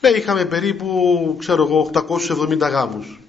Λέει είχαμε περίπου, ξέρω εγώ, 870 γάμους.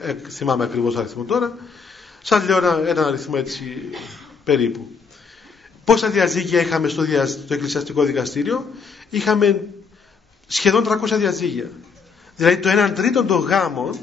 Ε, θυμάμαι ακριβώς αριθμό τώρα. Σαν λέω ένα, ένα αριθμό έτσι περίπου. Πόσα διαζύγια είχαμε στο, δια, στο εκκλησιαστικό δικαστήριο; Είχαμε σχεδόν 300 διαζύγια. Δηλαδή το 1 τρίτο των γάμων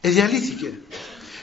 διαλύθηκε.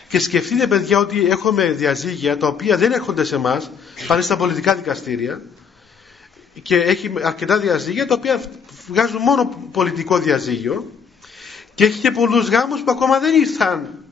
Και σκεφτείτε παιδιά ότι έχουμε διαζύγια τα οποία δεν έρχονται σε εμάς, πάνε στα πολιτικά δικαστήρια και έχει αρκετά διαζύγια τα οποία βγάζουν μόνο πολιτικό διαζύγιο και έχει και πολλούς γάμους που ακόμα δεν ήρθαν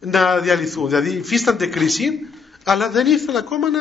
να διαλυθούν. Δηλαδή υφίστανται κρίση, αλλά δεν ήρθαν ακόμα να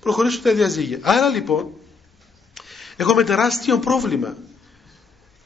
προχωρήσουν τα διαζύγια. Άρα λοιπόν, έχουμε τεράστιο πρόβλημα.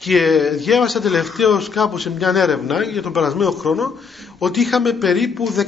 Και διάβασα τελευταίως κάπου σε μια έρευνα για τον περασμένο χρόνο ότι είχαμε περίπου 15.000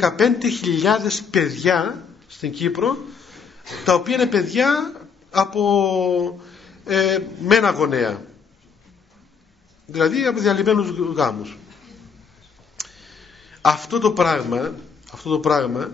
παιδιά στην Κύπρο τα οποία είναι παιδιά από ε, μένα γονέα. Δηλαδή από διαλυμένους γάμους. Αυτό το πράγμα αυτό το πράγμα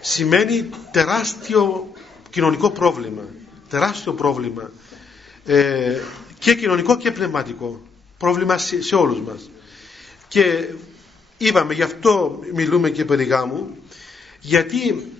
σημαίνει τεράστιο κοινωνικό πρόβλημα. Τεράστιο πρόβλημα. Ε, και κοινωνικό και πνευματικό. Πρόβλημα σε, σε όλους μας. Και είπαμε γι' αυτό μιλούμε και περί γάμου γιατί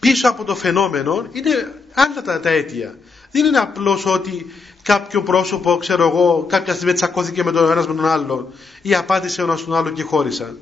πίσω από το φαινόμενο είναι άλλα τα, τα αίτια. Δεν είναι απλώς ότι κάποιο πρόσωπο ξέρω εγώ κάποια στιγμή τσακώθηκε με τον ένας με τον άλλον ή απάντησε ο ένας τον άλλο και χώρισαν.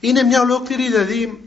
Είναι μια ολόκληρη δηλαδή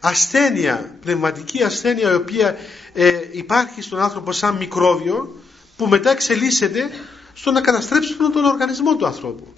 ασθένεια, πνευματική ασθένεια η οποία ε, υπάρχει στον άνθρωπο σαν μικρόβιο που μετά εξελίσσεται στο να καταστρέψει τον οργανισμό του ανθρώπου.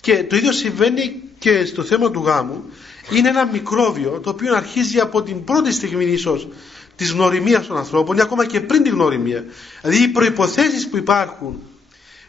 Και το ίδιο συμβαίνει και στο θέμα του γάμου. Είναι ένα μικρόβιο το οποίο αρχίζει από την πρώτη στιγμή ίσως της γνωριμίας των ανθρώπων ή ακόμα και πριν την γνωριμία. Δηλαδή οι προϋποθέσεις που υπάρχουν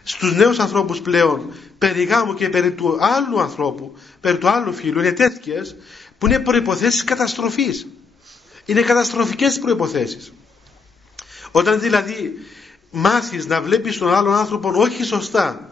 στους νέους ανθρώπους πλέον περί γάμου και περί του άλλου ανθρώπου, περί του άλλου φίλου είναι τέτοιες που είναι προϋποθέσεις καταστροφής. Είναι καταστροφικές προϋποθέσεις. Όταν δηλαδή μάθεις να βλέπεις τον άλλον άνθρωπο όχι σωστά,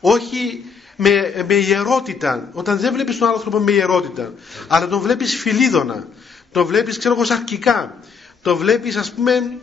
όχι με, με ιερότητα, όταν δεν βλέπεις τον άνθρωπο με ιερότητα, αλλά τον βλέπεις φιλίδωνα, τον βλέπεις ξέρω εγώ σαρκικά, τον βλέπεις ας πούμε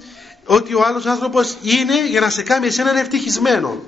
ότι ο άλλος άνθρωπος είναι για να σε κάνει εσένα ευτυχισμένο.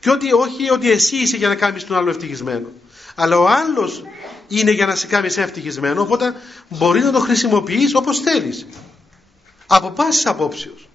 Και ότι όχι ότι εσύ είσαι για να κάνεις τον άλλο ευτυχισμένο αλλά ο άλλος είναι για να σε κάνει εσένα ευτυχισμένο. Οπότε μπορεί να το χρησιμοποιείς όπως θέλεις από πάσης απόψεως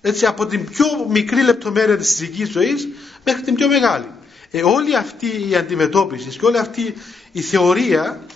έτσι από την πιο μικρή λεπτομέρεια της φυσικής ζωής μέχρι την πιο μεγάλη. Ε, όλη αυτή η αντιμετώπιση και όλη αυτή η θεωρία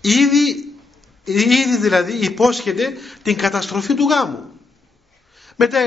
ήδη, ήδη δηλαδή υπόσχεται την καταστροφή του γάμου. Μετά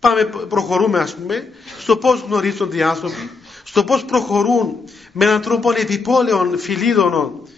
πάμε, προχωρούμε ας πούμε στο πώς γνωρίζονται οι άνθρωποι στο πώς προχωρούν με έναν τρόπο επιπόλαιων φιλίδωνων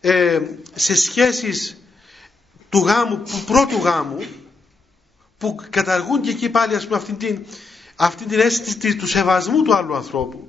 ε, σε σχέσεις του γάμου, του πρώτου γάμου που καταργούν και εκεί πάλι ας πούμε αυτή την, αυτή την αίσθηση του σεβασμού του άλλου ανθρώπου.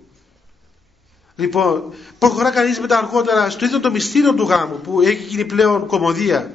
Λοιπόν προχωρά κανείς μετά αργότερα στο ίδιο το μυστήριο του γάμου που έχει γίνει πλέον κομμωδία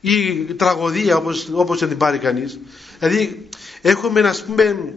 ή τραγωδία όπως, όπως την πάρει κανείς. Δηλαδή έχουμε να πούμε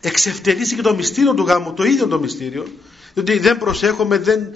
εξευτελίσει και το μυστήριο του γάμου το ίδιο το μυστήριο διότι δεν προσέχουμε δεν,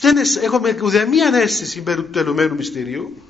δεν έχουμε ουδέμια αίσθηση περί του τελωμένου μυστηρίου.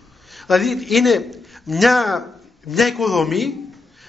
Δηλαδή είναι μια, μια οικοδομή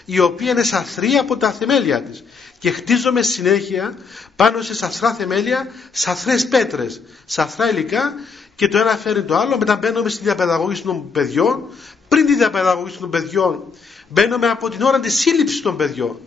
η οποία είναι σαθρή από τα θεμέλια της. Και χτίζομαι συνέχεια πάνω σε σαθρά θεμέλια σαθρές πέτρες, σαθρά υλικά και το ένα φέρει το άλλο. Μετά μπαίνουμε στη διαπαιδαγώγηση των παιδιών. Πριν τη διαπαιδαγώγηση των παιδιών μπαίνουμε από την ώρα της σύλληψης των παιδιών.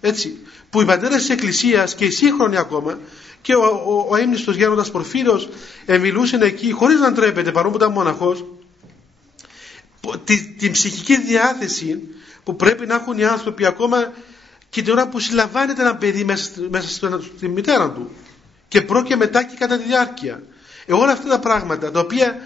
Έτσι, που οι πατέρες της Εκκλησίας και οι σύγχρονοι ακόμα και ο, ο, ο έμνηστος γέροντας Πορφύρος μιλούσαν εκεί χωρίς να ντρέπεται παρόλο που ήταν μοναχός την, την ψυχική διάθεση που πρέπει να έχουν οι άνθρωποι ακόμα και την ώρα που συλλαμβάνεται ένα παιδί μέσα, μέσα στη μητέρα του και προ και μετά και κατά τη διάρκεια. Ε, όλα αυτά τα πράγματα τα οποία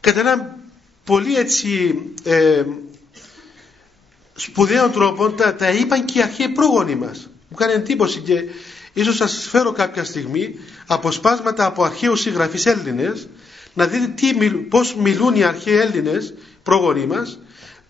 κατά έναν πολύ έτσι ε, σπουδαίο τρόπο τα, τα είπαν και οι αρχαίοι πρόγονοι μας. Μου κάνει εντύπωση και ίσως σας φέρω κάποια στιγμή αποσπάσματα από αρχαίους συγγραφείς Έλληνες να δείτε τι, πώς μιλούν οι αρχαίοι Έλληνες πρόγονοι μας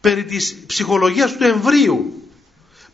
περί της ψυχολογίας του εμβρίου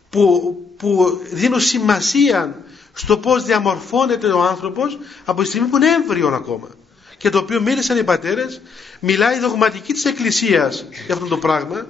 που, που δίνουν σημασία στο πώς διαμορφώνεται ο άνθρωπος από τη στιγμή που είναι έμβριο ακόμα. Και το οποίο μίλησαν οι πατέρες μιλάει η δογματική της Εκκλησίας για αυτό το πράγμα.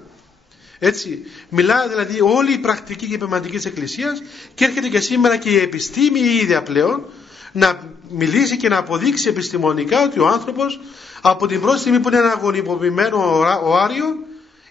Έτσι μιλάει δηλαδή όλη η πρακτική και η πνευματική της Εκκλησίας και έρχεται και σήμερα και η επιστήμη η ίδια πλέον να μιλήσει και να αποδείξει επιστημονικά ότι ο άνθρωπος από την πρώτη στιγμή που είναι ένα αγωνυποποιημένο οάριο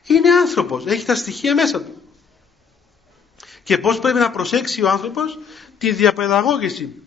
είναι άνθρωπος, έχει τα στοιχεία μέσα του. Και πώς πρέπει να προσέξει ο άνθρωπος τη διαπαιδαγώγηση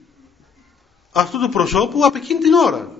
αυτού του προσώπου από εκείνη την ώρα.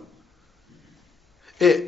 Ε,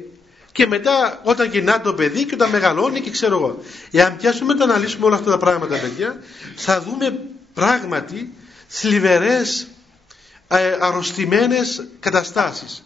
και μετά όταν γυρνά το παιδί και όταν μεγαλώνει και ξέρω εγώ. Εάν πιάσουμε να αναλύσουμε όλα αυτά τα πράγματα παιδιά θα δούμε πράγματι θλιβερές ε, αρρωστημένες καταστάσεις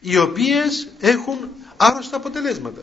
οι οποίες έχουν άρρωστα αποτελέσματα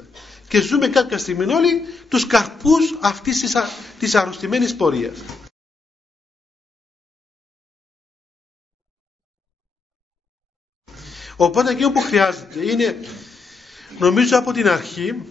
και ζούμε κάποια στιγμή όλοι τους καρπούς αυτής της, α, της αρρωστημένης πορείας. Οπότε εκείνο που χρειάζεται είναι νομίζω από την αρχή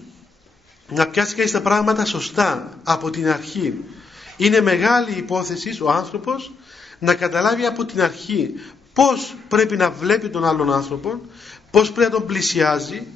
να πιάσει κανείς τα πράγματα σωστά από την αρχή. Είναι μεγάλη υπόθεση ο άνθρωπος να καταλάβει από την αρχή πώς πρέπει να βλέπει τον άλλον άνθρωπο, πώς πρέπει να τον πλησιάζει,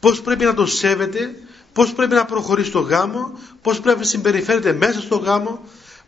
πώς πρέπει να τον σέβεται, πώς πρέπει να προχωρεί στο γάμο, πώς πρέπει να συμπεριφέρεται μέσα στο γάμο,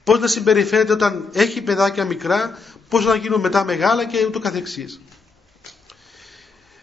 πώς να συμπεριφέρεται όταν έχει παιδάκια μικρά, πώς να γίνουν μετά μεγάλα και ούτω καθεξής.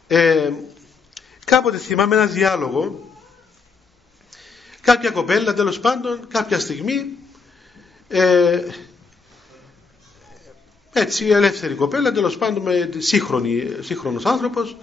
Ε, κάποτε θυμάμαι ένα διάλογο, κάποια κοπέλα τέλος πάντων, κάποια στιγμή, ε, έτσι ελεύθερη κοπέλα, τέλος πάντων με σύγχρονη, σύγχρονος άνθρωπος,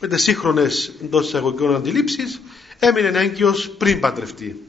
με τις σύγχρονες εντός εισαγωγικών αντιλήψεις έμεινε έγκυος πριν παντρευτεί.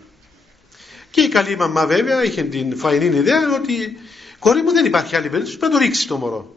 Και η καλή μαμά βέβαια είχε την φαϊνή ιδέα ότι κόρη μου δεν υπάρχει άλλη περίπτωση πρέπει να το ρίξεις το μωρό.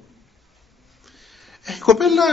Ε, η κοπέλα,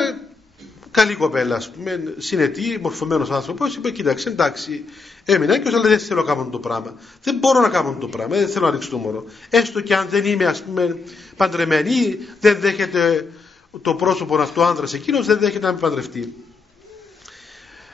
καλή κοπέλα, ας πούμε, συνετή, μορφωμένος άνθρωπος, είπε: Κοίταξε, εντάξει, έμεινα και αλλά δεν θέλω να κάνω το πράγμα. Δεν μπορώ να κάνω το πράγμα, δεν θέλω να ρίξω το μωρό. Έστω και αν δεν είμαι, ας πούμε, παντρεμένη, δεν δέχεται το πρόσωπο αυτό άντρα εκείνος, δεν δέχεται να με παντρευτεί.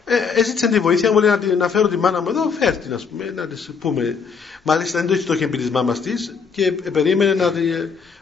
Ε, ζήτησε τη βοήθεια μου, λέει να, να φέρω τη μάνα μου εδώ, φέρ την, πούμε, να της πούμε. Μάλιστα δεν το είχε πει της μάμας της και περίμενε να τη,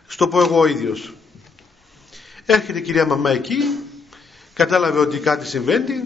στο πω εγώ ο ίδιος. Έρχεται η κυρία μαμά εκεί, κατάλαβε ότι κάτι συμβαίνει.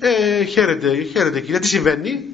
Ε, χαίρετε, χαίρετε κυρία, τι συμβαίνει;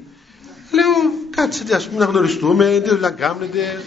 Λέω, κάτσε ας πούμε να γνωριστούμε, τι δουλειά κάνετε,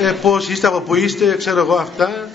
ε, πώς είστε, από πού είστε, ξέρω εγώ αυτά.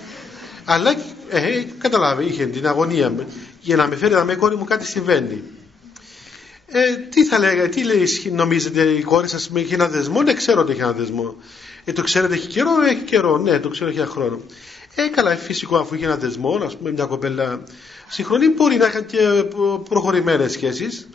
Αλλά ε, καταλάβει, είχε την αγωνία μου. Για να με φέρει να με κόρη μου κάτι συμβαίνει. Ε, τι θα λέγα, τι λέει, νομίζετε η κόρη σας με έχει ένα δεσμό, ναι ξέρω ότι έχει ένα δεσμό. Ε, το ξέρετε έχει καιρό, έχει καιρό, ναι το ξέρω έχει ένα χρόνο. Ε, καλά, φυσικό αφού είχε ένα δεσμό, α πούμε, μια κοπέλα συγχρονή, μπορεί να είχαν και προχωρημένες σχέσεις.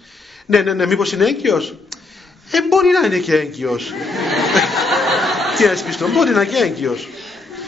Ναι, ναι, ναι, μήπως είναι έγκυος; Ε, μπορεί να είναι και έγκυος. Τι έσπιστο, μπορεί να είναι και έγκυος.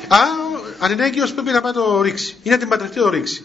Α, αν είναι έγκυος πρέπει να πάει το ρίξει. Είναι να την παντρευτεί το ρίξει.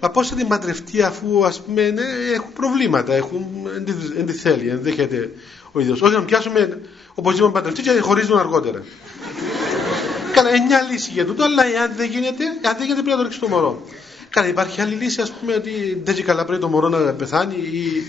Μα πώς θα την παντρευτεί αφού ας πούμε ναι, έχουν προβλήματα, έχουν θέλει, ενδέχεται ο ίδιος. Όχι να πιάσουμε οπωσδήποτε παντρευτεί και χωρίζουν αργότερα. Καλά, είναι μια λύση για τούτο, αλλά εάν δεν γίνεται, αν δεν γίνεται πρέπει να το ρίξει το μωρό. Καλά, υπάρχει άλλη λύση, ας πούμε, ότι δεν έχει καλά πρέπει το μωρό να πεθάνει ή.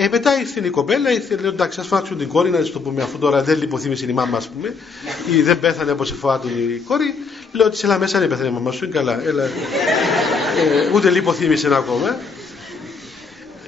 Ε, μετά ήρθε η κοπέλα, ήρθε, λέει, εντάξει, ας φάξουν την κόρη, να της το πούμε, αφού τώρα δεν λιποθύμησε η μάμα, ας πούμε, ή δεν πέθανε από σε του η κόρη. Λέω ότι σε έλα μέσα δεν πέθανε η μάμα σου, είναι καλά. Έλα. Ε, ούτε λιποθύμησε ακόμα.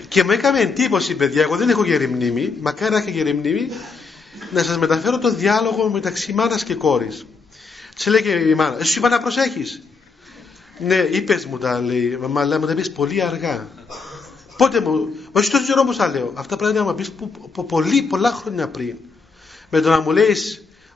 Και με έκανε εντύπωση, παιδιά, εγώ δεν έχω γερή μνήμη, μακάρι να είχα γερή μνήμη, να σας μεταφέρω το διάλογο μεταξύ μάνας και κόρης. Σε λέει και η μάνα, εσύ είπα να προσέχεις. Ναι, είπες μου τα λέει, μα λέει, μου τα πεις πολύ αργά. Πότε μου, μα εσύ τόσο καιρό μου τα λέω. Αυτά πρέπει να μου πεις που, πολύ, πολλά χρόνια πριν. Με το να μου λέει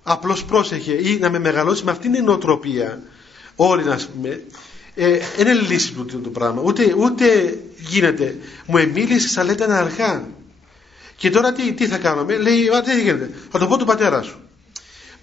απλώς πρόσεχε ή να με μεγαλώσει με αυτήν την νοοτροπία, όλοι να πούμε, ε, είναι λύση του το πράγμα. Ούτε, ούτε γίνεται. Μου εμίλησες, αλλά ήταν αργά. Και τώρα τι, τι θα κάνουμε, λέει, α, τι γίνεται, θα το πω του πατέρα σου.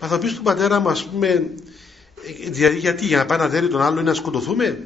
Μα θα πεις του πατέρα μου, ας πούμε, δηλαδή γιατί, για να πάει να δέρει τον άλλο ή να σκοτωθούμε;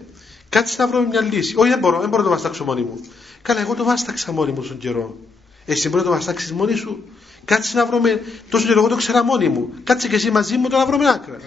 Κάτσε να βρούμε μια λύση. Όχι, δεν μπορώ, δεν μπορώ να το βαστάξω μόνη μου. Καλά, εγώ το βάσταξα μόνη μου στον καιρό. Εσύ μπορεί να το βαστάξεις μόνη σου. Κάτσε να βρούμε, τόσο καιρό εγώ το ξέρα μόνη μου. Κάτσε και εσύ μαζί μου, τώρα να βρούμε άκρα.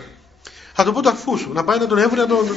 Θα το πω του αρφού σου, να πάει να τον έβρει, να τον.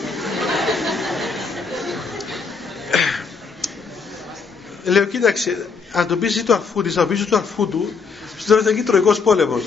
Λέω, κοίταξε, αν το πεις του αρφού της, αν το πεις του αρφού του, στο τέλος θα γίνει τροϊκός πόλεμος.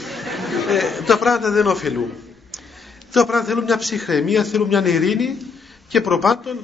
Ε, τα πράγματα δεν ωφελούν. Τα πράγματα θέλουν μια ψυχραιμία, θέλουν μια ειρήνη και προπάντων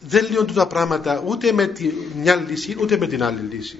δεν λύνονται τα πράγματα ούτε με τη μια λύση ούτε με την άλλη λύση.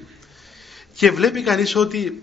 Και βλέπει κανείς ότι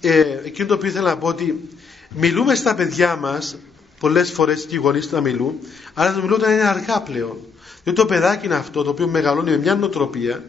ε, εκείνο το οποίο ήθελα να πω ότι μιλούμε στα παιδιά μας πολλές φορές και οι γονείς να μιλούν αλλά το μιλούν όταν είναι αργά πλέον. Διότι το παιδάκι είναι αυτό το οποίο μεγαλώνει με μια νοοτροπία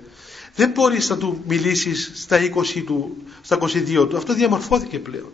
δεν μπορείς να του μιλήσεις στα 20 του, στα 22 του. Αυτό διαμορφώθηκε πλέον.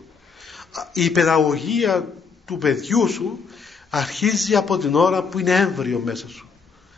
Η παιδαγωγία του παιδιού σου αρχίζει από την ώρα που είναι έμβριο μέσα σου.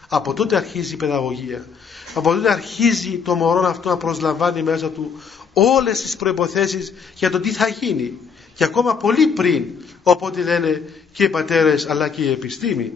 Από τότε αρχίζει η παιδαγωγία. Από τότε αρχίζει το μωρό αυτό να προσλαμβάνει μέσα του όλες τις προϋποθέσεις για το τι θα γίνει. Και ακόμα πολύ πριν, οπότε λένε και οι πατέρες αλλά και η επιστήμη.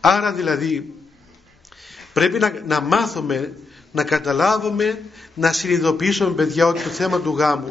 Άρα δηλαδή πρέπει να, να μάθουμε να καταλάβουμε, να συνειδητοποιήσουμε παιδιά ότι το θέμα του γάμου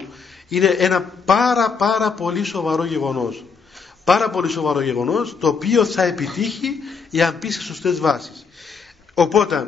είναι ένα πάρα πάρα πολύ σοβαρό γεγονός. Πάρα πολύ σοβαρό γεγονός το οποίο θα επιτύχει εάν πει σε σωστές βάσεις. Οπότε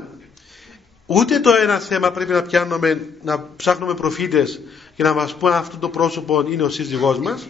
ούτε το ένα θέμα πρέπει να πιάνουμε, να ψάχνουμε προφήτες και να μας πούν αυτό το πρόσωπο είναι ο σύζυγός μας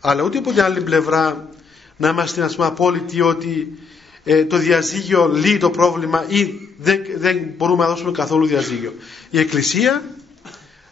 αλλά ούτε από την άλλη πλευρά να είμαστε ας πούμε απόλυτοι ότι ε, το διαζύγιο λύει το πρόβλημα ή δεν, δεν μπορούμε να δώσουμε καθόλου διαζύγιο. Η Εκκλησία,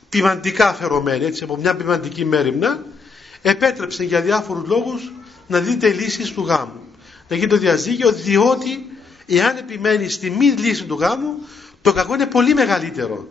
ποιμαντικά αφαιρωμένη, έτσι, από μια ποιμαντική μέρημνα, επέτρεψε για διάφορους λόγους να δείτε λύσεις του γάμου. Να γίνει το διαζύγιο, διότι εάν επιμένεις στη μη λύση του γάμου, το κακό είναι πολύ μεγαλύτερο.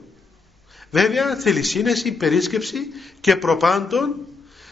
Βέβαια θέλει σύνεση, περίσκεψη και προπάντων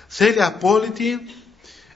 θέλει απόλυτη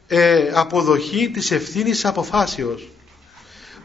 ε, αποδοχή της ευθύνης αποφάσεως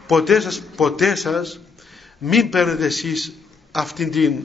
ποτέ σας, ποτέ σας μην παίρνετε εσείς αυτήν την,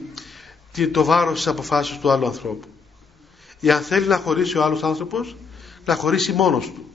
την, το βάρος της αποφάσεως του άλλου ανθρώπου. αν θέλει να χωρίσει ο άλλος άνθρωπος, να χωρίσει μόνος του.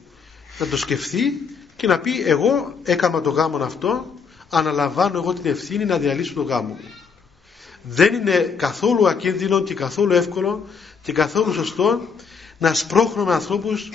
Να το σκεφτεί και να πει εγώ έκανα το γάμο αυτό, αναλαμβάνω εγώ την ευθύνη να διαλύσω το γάμο μου. Δεν είναι καθόλου ακίνδυνο και καθόλου εύκολο και καθόλου σωστό να σπρώχνουμε ανθρώπους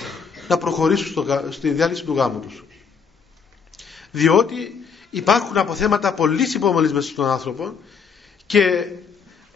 να προχωρήσουν στο, στη διάλυση του γάμου τους. Διότι υπάρχουν αποθέματα πολύ υπομονής μέσα στον άνθρωπο και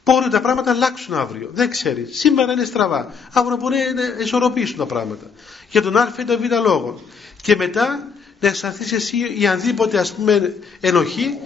μπορεί τα πράγματα να αλλάξουν αύριο. Δεν ξέρεις. Σήμερα είναι στραβά. Αύριο μπορεί να ισορροπήσουν τα πράγματα. Για τον Α ή τον Β λόγο. Και μετά να αισθανθείς εσύ η ανδήποτε ας πούμε ενοχή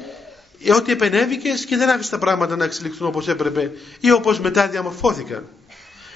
ε, ότι επενέβηκες και δεν άφησε τα πράγματα να εξελιχθούν όπως έπρεπε ή όπως μετά διαμορφώθηκαν.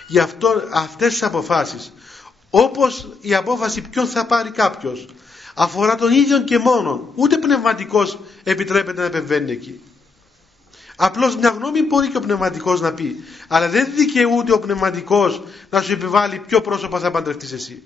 Γι' αυτό αυτές τις αποφάσεις όπως η απόφαση ποιον θα πάρει κάποιος αφορά τον ίδιο και μόνον ούτε πνευματικός επιτρέπεται να επεμβαίνει εκεί απλώς μια γνώμη μπορεί και ο πνευματικός να πει. Αλλά δεν δικαιούται ο πνευματικός να σου επιβάλλει ποιο πρόσωπο θα παντρευτείς εσύ.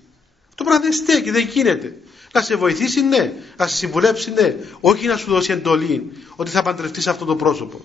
Το πράγμα δεν στέκει, δεν γίνεται. Να σε βοηθήσει ναι, να σε συμβουλέψει ναι. Όχι να σου δώσει εντολή ότι θα παντρευτείς αυτό το πρόσωπο.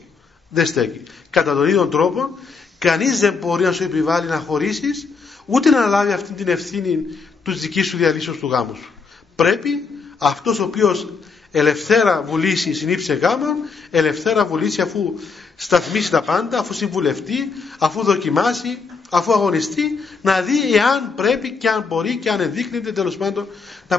Δεν στέκει. Κατά τον ίδιο τρόπο κανείς δεν μπορεί να σου επιβάλλει να χωρίσεις ούτε να αναλάβει αυτή την ευθύνη τους δική σου διαλύσεως του γάμου σου. Πρέπει αυτός ο οποίος ελευθέρα βουλήσει συνήψε γάμα, ελευθέρα βουλήσει αφού σταθμίσει τα πάντα, αφού συμβουλευτεί, αφού δοκιμάσει, αφού αγωνιστεί, να δει εάν πρέπει και αν μπορεί και αν ενδείκνεται τέλος πάντων να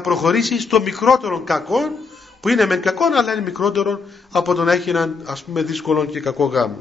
προχωρήσει στο μικρότερο κακό, που είναι μεν κακό αλλά είναι μικρότερο από το να έχει έναν ας πούμε δύσκολο και κακό γάμο.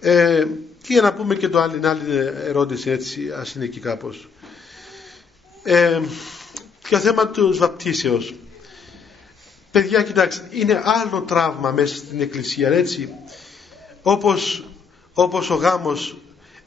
Ε, και για να πούμε και το άλλη, άλλη ερώτηση έτσι ας είναι εκεί κάπως. Ε, το θέμα τους βαπτίσεως. Παιδιά κοιτάξτε, είναι άλλο τραύμα μέσα στην εκκλησία έτσι. Όπως, όπως ο γάμος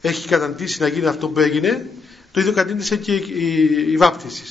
έχει καταντήσει να γίνει αυτό που έγινε, το ίδιο κατήντησε και η, η, η βάπτιση.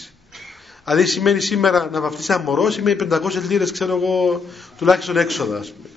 Δηλαδή σημαίνει σήμερα να βαπτίσει ένα μωρό, σημαίνει 500 λίρες ξέρω εγώ τουλάχιστον έξοδα ας πούμε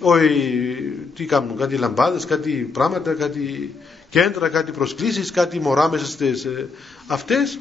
όχι, τι κάνουν, κάτι λαμπάδες, κάτι πράγματα, κάτι κέντρα, κάτι προσκλήσεις, κάτι μωρά μέσα στις ε, αυτές.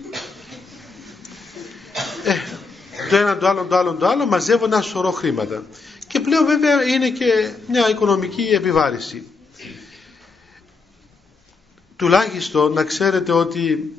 Ε, το ένα, το άλλο, το άλλο, το άλλο, μαζεύουν ένα σωρό χρήματα. Και πλέον βέβαια είναι και μια οικονομική επιβάρηση. Τουλάχιστον να ξέρετε ότι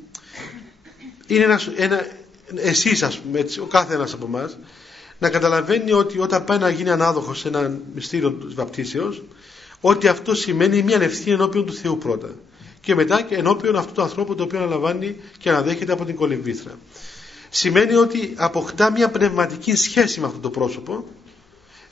είναι ένας, ένα εσείς ας πούμε, έτσι, ο κάθε ένας από εμάς, να καταλαβαίνει ότι όταν πάει να γίνει ανάδοχος σε ένα μυστήριο της βαπτίσεως, ότι αυτό σημαίνει μια ευθύνη ενώπιον του Θεού πρώτα. Και μετά και ενώπιον αυτού του ανθρώπου το οποίο αναλαμβάνει και αναδέχεται από την κολυμβήθρα. Σημαίνει ότι αποκτά μια πνευματική σχέση με αυτό το πρόσωπο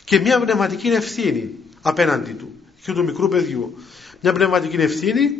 και μια πνευματική ευθύνη απέναντι του και του μικρού παιδιού. Μια πνευματική ευθύνη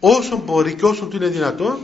όσο μπορεί και όσο του είναι δυνατόν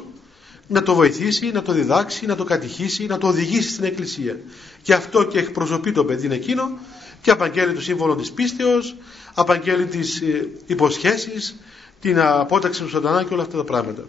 να το βοηθήσει, να το διδάξει, να το κατηχήσει, να το οδηγήσει στην Εκκλησία. Και αυτό και εκπροσωπεί το παιδί εκείνο και απαγγέλει το σύμβολο της πίστεως, απαγγέλει τις ε, υποσχέσεις, την απόταξη του σατανά και όλα αυτά τα πράγματα.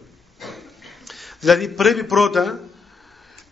Δηλαδή πρέπει πρώτα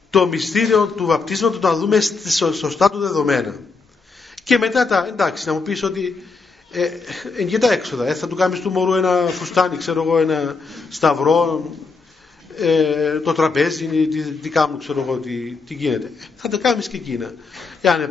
το μυστήριο του βαπτίσματος να δούμε στη σωστά του δεδομένα. Και μετά τα, εντάξει, να μου πεις ότι ε, ε, τα έξοδα, ε, θα του κάνεις του μωρού ένα φουστάνι, ξέρω εγώ, ένα σταυρό, ε, το τραπέζι, τι, τι κάνουν, ξέρω εγώ, τι, τι γίνεται. Θα τα κάνεις και εκείνα. Εάν, ε,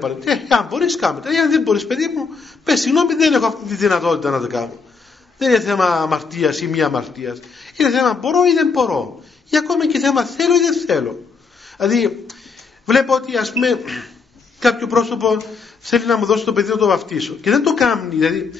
αν μπορείς, κάμε τα. Εάν δεν μπορείς, παιδί μου, πες συγγνώμη, δεν έχω αυτή τη δυνατότητα να το κάνω. Δεν είναι θέμα αμαρτίας ή μη αμαρτίας. Είναι θέμα μπορώ ή δεν μπορώ. Ή ακόμα και θέμα θέλω ή δεν θέλω. Δηλαδή, βλέπω ότι ας πούμε κάποιο πρόσωπο θέλει να μου δώσει το παιδί να το βαφτίσω και δεν το κάνει. Δηλαδή,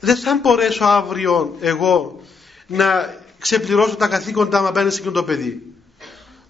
δεν θα μπορέσω αύριο εγώ να ξεπληρώσω τα καθήκοντά μου απέναντι σε το παιδί.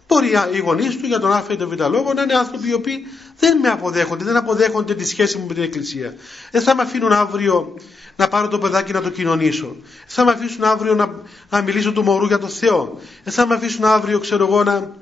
Μπορεί οι γονείς του για τον Α ή τον Β λόγο να είναι άνθρωποι οι οποίοι δεν με αποδέχονται, δεν αποδέχονται τη σχέση μου με την Εκκλησία. Δεν θα με αφήνουν αύριο να πάρω το παιδάκι να το κοινωνήσω. Δεν θα με αφήσουν αύριο να, να μιλήσω του μωρού για τον Θεό. Δεν θα με αφήσουν αύριο, ξέρω εγώ, να,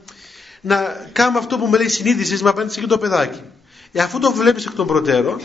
να κάνω αυτό που με λέει συνείδησης με απέναντι σε το παιδάκι. Ε, αφού το βλέπεις εκ των προτέρων,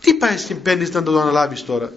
τι πάει στην παίρνει να το αναλάβεις τώρα;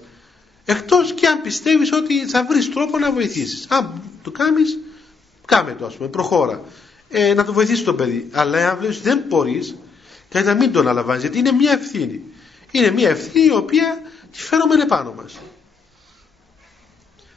Εκτός και αν πιστεύεις ότι θα βρεις τρόπο να βοηθήσεις. Αν το κάνεις, κάμε το ας πούμε, προχώρα. Ε, να το βοηθήσεις το παιδί. Αλλά αν βλέπεις δεν μπορείς, κάτι να μην το αναλαμβάνεις, γιατί είναι μια ευθύνη. Είναι μια ευθύνη η οποία τη φέρουμε επάνω μας.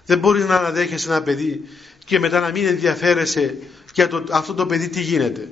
Δεν μπορείς να αναδέχεσαι ένα παιδί και μετά να μην ενδιαφέρεσαι για το, αυτό το παιδί τι γίνεται.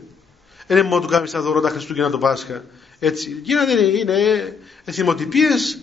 Δεν είναι μόνο του κάνεις τα δωρό τα Χριστούγεννα το Πάσχα. Έτσι, γίνονται, είναι θυμοτυπίες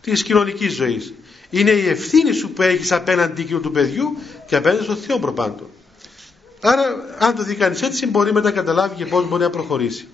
της κοινωνικής ζωής. Είναι η ευθύνη σου που έχεις απέναντι του παιδιού και απέναντι στον Θεό προπάντων. Άρα αν το δει κανείς έτσι μπορεί μετά να καταλάβει και πώς μπορεί να προχωρήσει.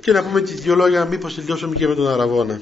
Και να πούμε και δύο λόγια μήπως τελειώσουμε και με τον Αραβόνα.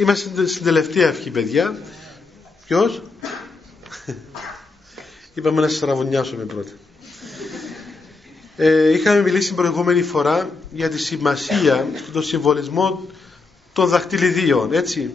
Είμαστε στην τελευταία ευχή παιδιά. Ποιος; Είπαμε να σας αραβωνιάσουμε πρώτα. Ε, είχαμε μιλήσει την προηγούμενη φορά για τη σημασία και τον συμβολισμό των δαχτυλιδίων, έτσι.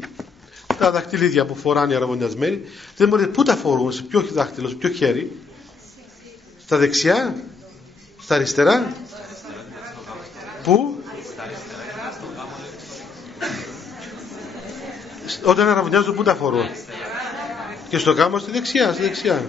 Τα δαχτυλίδια που φοράνε οι αραβωνιασμένοι, δεν μπορείτε πού τα φορούν, σε ποιο δάχτυλο, σε ποιο χέρι. Στα δεξιά, στα αριστερά. Πού; Όταν αραβωνιάζουν πού τα φορούν; Και στο γάμο στη δεξιά, στη δεξιά.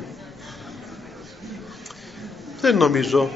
Δεν νομίζω.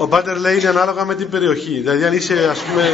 Ο Πάτερ λέει είναι ανάλογα με την περιοχή. Δηλαδή αν είσαι ας πούμε...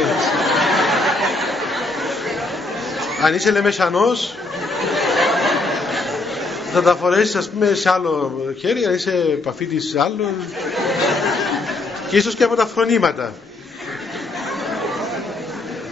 αν είσαι λεμεσανός θα τα φορέσεις ας πούμε σε άλλο χέρι, αν είσαι παφίτης σε άλλο και ίσως και από τα φρονήματα.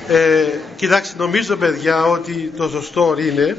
Ε, κοιτάξτε, νομίζω παιδιά ότι το σωστό είναι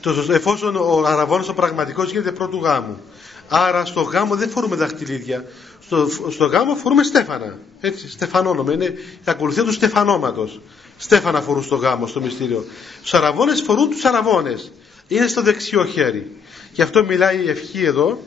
το σωστό, εφόσον ο αραβόνος ο πραγματικός γίνεται πρώτου γάμου. Άρα στο γάμο δεν φορούμε δαχτυλίδια. Στο, στο γάμο φορούμε στέφανα. Έτσι, στεφανόνομα. Είναι η ακολουθία του στεφανόματος. Στέφανα φορούν στο γάμο, στο μυστήριο. Του αραβώνες φορούν τους αραβώνες. Είναι στο δεξιό χέρι. Γι' αυτό μιλάει η ευχή εδώ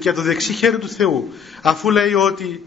για το δεξί χέρι του Θεού. Αφού λέει ότι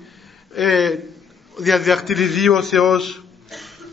ε, διαδιδακτηριδεί ο Θεός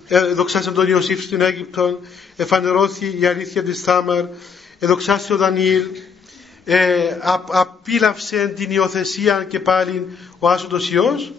ε, δοξάσε τον Ιωσήφ στην Αίγυπτο εφανερώθη η αλήθεια της Θάμαρ εδοξάσε ο Δανιήλ ε, απίλαυσε την υιοθεσία και πάλι ο Άσοντος Υιός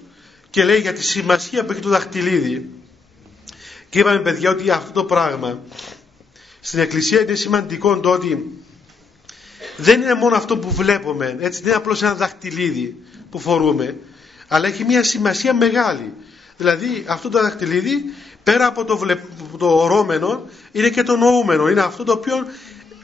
και λέει για τη σημασία που έχει το δαχτυλίδι. Και είπαμε παιδιά ότι αυτό το πράγμα στην Εκκλησία είναι σημαντικό το ότι δεν είναι μόνο αυτό που βλέπουμε έτσι δεν είναι απλώς ένα δαχτυλίδι που φορούμε αλλά έχει μια σημασία μεγάλη. Δηλαδή αυτό το δαχτυλίδι πέρα από το, βλε... το ορώμενο είναι και το νοούμενο. Είναι αυτό το οποίο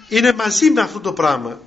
είναι μαζί με αυτό το πράγμα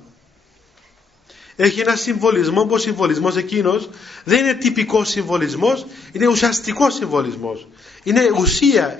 έχει ένα συμβολισμό που ο συμβολισμός εκείνος. Δεν είναι τυπικός συμβολισμός είναι ουσιαστικός συμβολισμός. Είναι ουσία.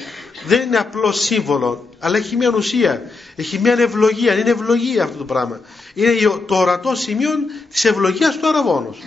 Δεν είναι απλός σύμβολο αλλά έχει μια ουσία. Έχει μια ευλογία. Είναι ευλογία αυτό το πράγμα. Είναι το ορατό σημείο της ευλογίας του αραβόνος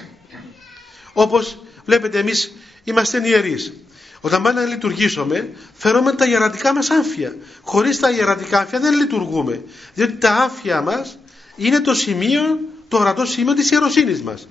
όπως βλέπετε εμείς είμαστε ιερείς. Όταν πάμε να λειτουργήσουμε φέρουμε τα ιερατικά μας άμφια χωρίς τα ιερατικά άμφια δεν λειτουργούμε. Διότι τα άμφια μας είναι το σημείο το ορατό σημείο της ιεροσύνης μας.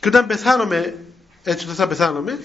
Και όταν πεθάνουμε, έτσι όταν θα πεθάνουμε,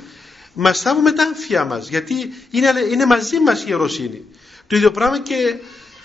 μας θάβουμε τα άμφια μας, γιατί είναι, είναι μαζί μας η ιεροσύνη. Το ίδιο πράγμα και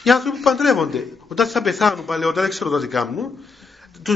οι άνθρωποι που παντρεύονται. Όταν θα πεθάνουν παλαιότερα, δεν ξέρω το τι κάνουν,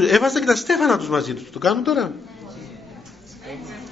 έβαζαν και τα στέφανα τους μαζί τους. Το κάνουν τώρα;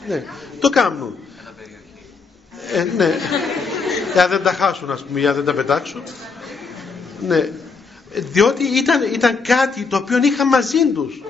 Ναι, το κάνουν. Ε, ναι. Για δεν τα χάσουν, ας πούμε, για δεν τα πετάξουν. Ναι διότι ήταν, ήταν κάτι το οποίο είχαν μαζί τους.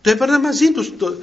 Το έπαιρναν μαζί τους το,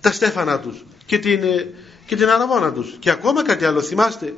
τα στέφανα τους και την, ε, και την αραβόνα τους. Και ακόμα κάτι άλλο θυμάστε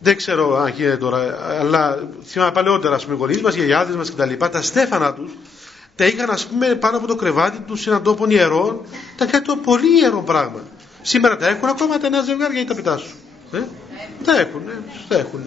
δεν ξέρω αν γίνεται τώρα αλλά θυμάμαι παλαιότερα ας πούμε γονείς μας, γιαγιάδες μας κτλ τα στέφανα τους τα είχαν ας πούμε πάνω από το κρεβάτι τους σε έναν τόπο ιερό τα κάτι το πολύ ιερό πράγμα. Σήμερα τα έχουν ακόμα τα νέα ζευγάρια ή τα πετάσουν ε; τα έχουν, τα έχουν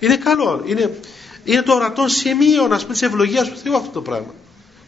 είναι καλό είναι, είναι το ορατό σημείο να πούμε της ευλογίας του Θεού αυτό το πράγμα.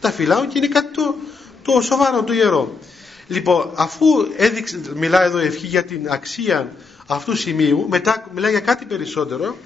Τα φυλάω και είναι κάτι το, το σοβαρό, το ιερό. Λοιπόν, αφού έδειξε, μιλάει εδώ η ευχή για την αξία αυτού του σημείου, μετά μιλάει για κάτι περισσότερο,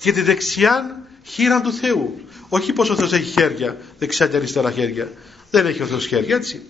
για τη δεξιά χείρα του Θεού. Όχι πως ο Θεός έχει χέρια, δεξιά και αριστερά χέρια. Δεν έχει ο Θεός χέρια, έτσι.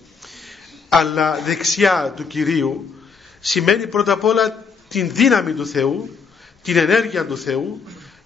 Αλλά δεξιά του Κυρίου σημαίνει πρώτα απ' όλα την δύναμη του Θεού, την ενέργεια του Θεού,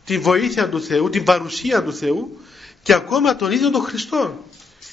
τη βοήθεια του Θεού, την παρουσία του Θεού και ακόμα τον ίδιο τον Χριστό.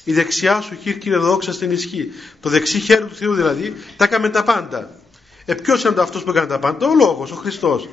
Η δεξιά σου χείρ κύριε δόξα στην ισχύ. Το δεξί χέρι του Θεού δηλαδή τα έκαμε τα πάντα. Ε, ποιος είναι αυτός που έκανε τα πάντα, ο Λόγος, ο Χριστός.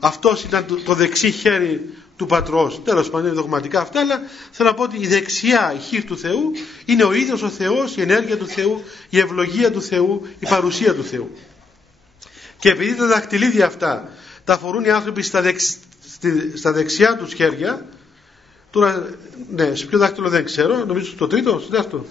αυτός ήταν το, δεξί χέρι του πατρός τέλος πάντων είναι δογματικά αυτά αλλά θέλω να πω ότι η δεξιά η του Θεού είναι ο ίδιος ο Θεός η ενέργεια του Θεού η ευλογία του Θεού η παρουσία του Θεού και επειδή τα δακτυλίδια αυτά τα φορούν οι άνθρωποι στα, στα δεξιά τους χέρια. Τώρα ναι σε ποιο δάκτυλο δεν ξέρω νομίζω στο τρίτο στο δεύτερο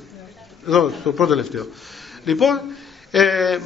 εδώ στο πρώτο τελευταίο. Λοιπόν ε,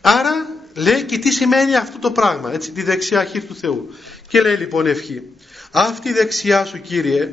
άρα λέει και τι σημαίνει αυτό το πράγμα έτσι τη δεξιά χείρ του Θεού. Και λέει λοιπόν ευχή αυτή η δεξιά σου Κύριε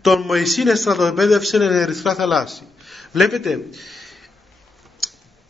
τον Μωυσήν στρατοπέδευσε εν ερυθρά θαλάσση βλέπετε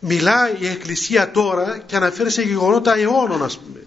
μιλάει η Εκκλησία τώρα και αναφέρει σε γεγονότα αιώνων ας πούμε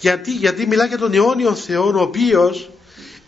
γιατί, γιατί μιλάει για τον αιώνιο Θεό ο οποίος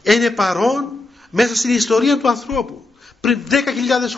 είναι παρόν μέσα στην ιστορία του ανθρώπου. Πριν 10.000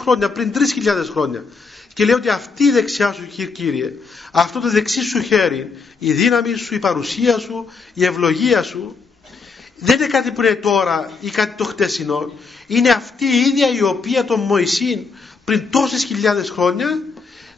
χρόνια, πριν 3.000 χρόνια. Και λέει ότι αυτή η δεξιά σου Κύριε αυτό το δεξί σου χέρι η δύναμη σου, η παρουσία σου η ευλογία σου δεν είναι κάτι που είναι τώρα ή κάτι το χτεσινό. Είναι αυτή η ίδια η οποία τον Μωυσήν πριν τόσες χιλιάδες χρόνια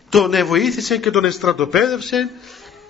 τον βοήθησε και τον εστρατοπέδευσε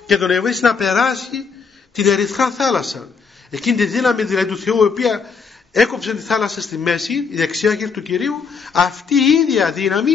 και τον βοήθησε να περάσει την ερυθρά θάλασσα. Εκείνη τη δύναμη δηλαδή του Θεού η οποία έκοψε τη θάλασσα στη μέση η δεξιά χέρι του Κυρίου αυτή η ίδια δύναμη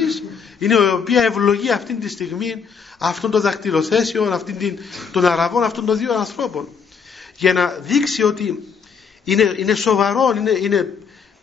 είναι η οποία ευλογεί αυτή τη στιγμή αυτών των δακτυλοθέσεων αυτήν την, των αραβών αυτών των δύο ανθρώπων. Για να δείξει ότι είναι, είναι σοβαρό είναι, είναι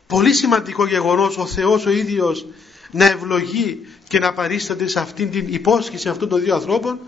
πολύ σημαντικό γεγονός ο Θεός ο ίδιος να ευλογεί και να παρίσταται σε αυτήν την υπόσχεση αυτών των δύο ανθρώπων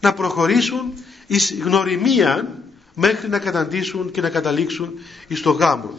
να προχωρήσουν εις γνωριμία μέχρι να καταντήσουν και να καταλήξουν εις το γάμο.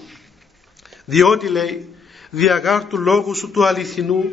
Διότι λέει διαγάρ του λόγου σου του αληθινού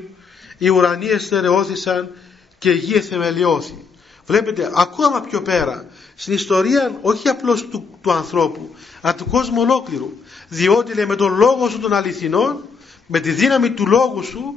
οι ουρανοί εστερεώθησαν και η γη εθεμελιώθη. Βλέπετε ακόμα πιο πέρα στην ιστορία όχι απλώς του, του ανθρώπου αλλά του κόσμου ολόκληρου διότι λέει με τον λόγο σου των αληθινών με τη δύναμη του λόγου σου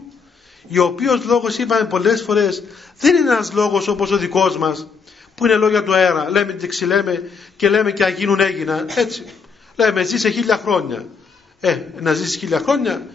ο οποίος λόγος είπαμε πολλές φορές δεν είναι ένας λόγος όπως ο δικός μας που είναι λόγια του αέρα; Λέμε και ξυλέμε και λέμε και αγίνουν έγιναν έτσι. Λέμε ζήσε χίλια χρόνια. Ε να ζήσεις χίλια χρόνια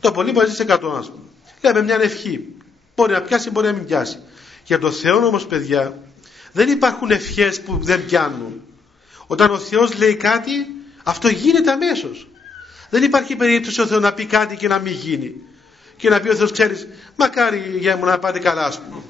το πολύ μπορεί να ζήσεις εκατό ας πούμε. Λέμε μια ευχή. Μπορεί να πιάσει μπορεί να μην πιάσει. Για το Θεό όμως παιδιά δεν υπάρχουν ευχές που δεν πιάνουν. Όταν ο Θεός λέει κάτι αυτό γίνεται αμέσως. Δεν υπάρχει περίπτωση ο Θεός να πει κάτι και να μην γίνει. Και να πει ο Θεός ξέρεις μακάρι για μου να πάτε καλά ας πούμε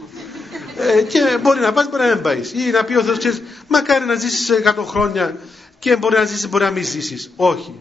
ε, και μπορεί να πας μπορεί να μην πάεις. Ή να πει ο Θεός ξέρεις μακάρι να ζήσεις 100 χρόνια και μπορεί να ζήσεις μπορεί να μην ζήσεις. Όχι.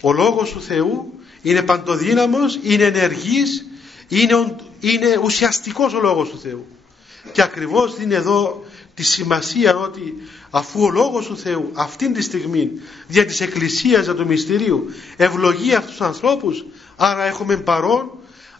Ο λόγος του Θεού είναι παντοδύναμος είναι ενεργής είναι, είναι ουσιαστικός ο λόγος του Θεού. Και ακριβώς είναι εδώ τη σημασία ότι αφού ο Λόγος του Θεού αυτήν τη στιγμή δια της Εκκλησίας για το μυστηρίου ευλογεί αυτούς τους ανθρώπους άρα έχουμε παρόν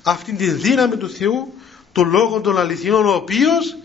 αυτήν τη δύναμη του Θεού των Λόγων των αληθινών ο οποίος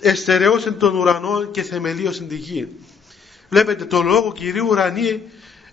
εστερεώσε τον ουρανό και θεμελίωσε την γη βλέπετε το Λόγο Κυρίου ουρανοί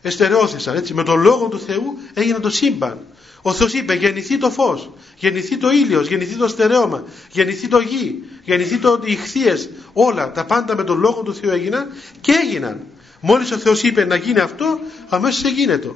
εστερεώθησαν έτσι με τον Λόγο του Θεού έγινε το σύμπαν ο Θεός είπε γεννηθεί το φως, γεννηθεί το ήλιος, γεννηθεί το στερεώμα, γεννηθεί το γη, γεννηθεί το ηχθείες, όλα τα πάντα με τον Λόγο του Θεού έγιναν και έγιναν. Μόλις ο Θεός είπε να γίνει αυτό, αμέσως έγινε το.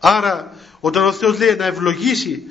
Άρα όταν ο Θεός λέει να ευλογήσει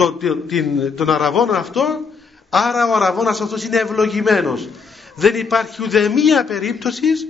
το, την, τον αραβόνα αυτό, άρα ο αραβόνας αυτός είναι ευλογημένος. Δεν υπάρχει ούτε μία περίπτωσης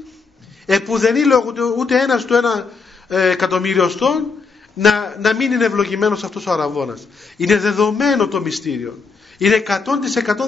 επουδενή λόγω ούτε, ούτε ένας του ένα ε, εκατομμύριοστόν να, να μην είναι ευλογημένος αυτός ο αραβώνας. Είναι δεδομένο το μυστήριο. Είναι 100%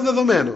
δεδομένο.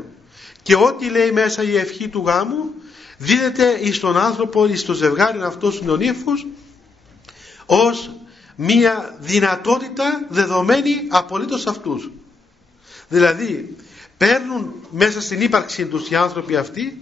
Και ό,τι λέει μέσα η ευχή του γάμου δίδεται εις τον άνθρωπο, εις το ζευγάρι αυτός τους νονύφους ως μία δυνατότητα δεδομένη απολύτως αυτούς. Δηλαδή παίρνουν μέσα στην ύπαρξή τους οι άνθρωποι αυτοί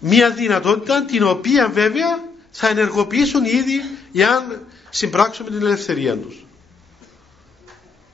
μία δυνατότητα την οποία βέβαια θα ενεργοποιήσουν ήδη εάν συμπράξουμε την ελευθερία τους.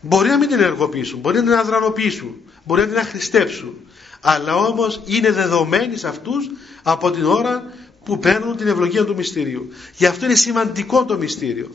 Μπορεί να μην την ενεργοποιήσουν, μπορεί να την αδρανοποιήσουν, μπορεί να την αχρηστεύσουν, αλλά όμως είναι δεδομένοι σε αυτούς από την ώρα που παίρνουν την ευλογία του μυστηρίου. Γι' αυτό είναι σημαντικό το μυστήριο.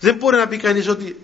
Δεν μπορεί να πει κανείς ότι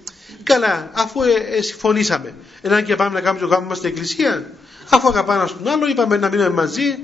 καλά αφού ε, ε, συμφωνήσαμε έναν και πάμε να κάνουμε το γάμο μας στην εκκλησία αφού αγαπάμε ένα τον άλλο είπαμε να μείνουμε μαζί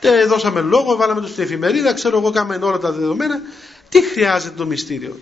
τε, δώσαμε λόγο, βάλαμε το στην εφημερίδα ξέρω εγώ κάνουμε όλα τα δεδομένα τι χρειάζεται το μυστήριο;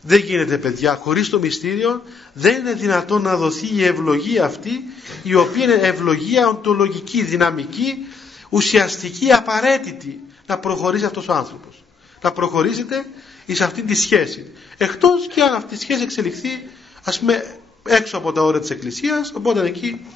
Δεν γίνεται παιδιά, χωρίς το μυστήριο δεν είναι δυνατόν να δοθεί η ευλογία αυτή η οποία είναι ευλογία οντολογική, δυναμική, ουσιαστική, απαραίτητη να προχωρήσει αυτός ο άνθρωπος. Να προχωρήσετε σε αυτή τη σχέση. Εκτός και αν αυτή η σχέση εξελιχθεί ας πούμε έξω από τα όρια της Εκκλησίας, οπότε εκεί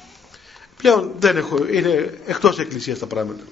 πλέον δεν έχω, είναι εκτός Εκκλησίας τα πράγματα.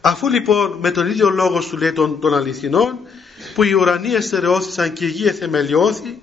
Αφού λοιπόν με τον ίδιο λόγο σου λέει των, των αληθινών που οι ουρανοί εστερεώθησαν και η γη εθεμελιώθη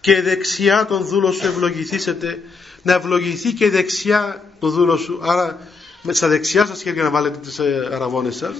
και δεξιά τον δούλο σου ευλογηθήσετε να ευλογηθεί και δεξιά το δούλο σου άρα με στα δεξιά σας χέρια να βάλετε τις ε, αραβώνες σας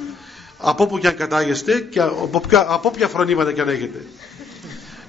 από όπου και αν κατάγεστε και από ποια, από ποια φρονήματα και αν έχετε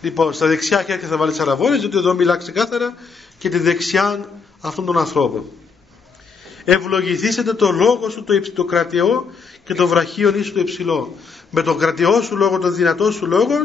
λοιπόν στα δεξιά χέρια θα βάλετε τις αραβώνες διότι εδώ μιλά ξεκάθαρα και τη δεξιά αυτών των ανθρώπων ευλογηθήσετε το λόγο σου το, το κρατιό και το βραχίον ίσου το υψηλό με τον κρατιό σου λόγο, τον δυνατό σου λόγο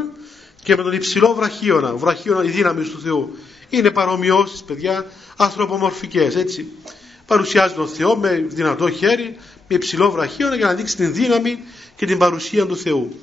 και με τον υψηλό βραχίωνα, βραχίωνα η δύναμη του Θεού. Είναι παρομοιώσεις παιδιά, ανθρωπομορφικές έτσι. Παρουσιάζει τον Θεό με δυνατό χέρι, με υψηλό βραχίωνα για να δείξει την δύναμη και την παρουσία του Θεού.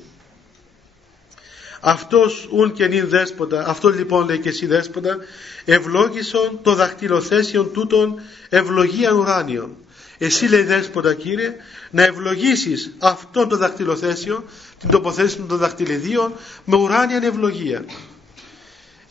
Αυτός ούν και νυν δέσποτα, αυτός λοιπόν λέει και εσύ δέσποτα, ευλόγησον το δαχτυλοθέσιον τούτων ευλογίαν ουράνιον. Εσύ λέει δέσποτα κύριε να ευλογήσεις αυτό το δαχτυλοθέσιο, την τοποθέτηση των δαχτυλιδίων με ουράνια ευλογία.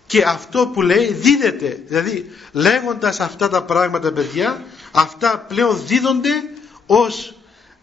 Και αυτό που λέει δίδεται, δηλαδή λέγοντας αυτά τα πράγματα παιδιά, αυτά πλέον δίδονται ως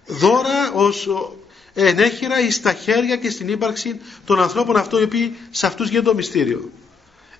δώρα, ως ενέχειρα εις τα χέρια και στην ύπαρξη των ανθρώπων αυτών οι οποίοι σε αυτούς γίνεται το μυστήριο.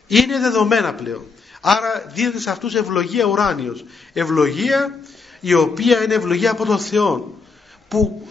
Είναι δεδομένα πλέον. Άρα δίδεται σε αυτούς ευλογία ουράνιος. Ευλογία η οποία είναι ευλογία από τον Θεό που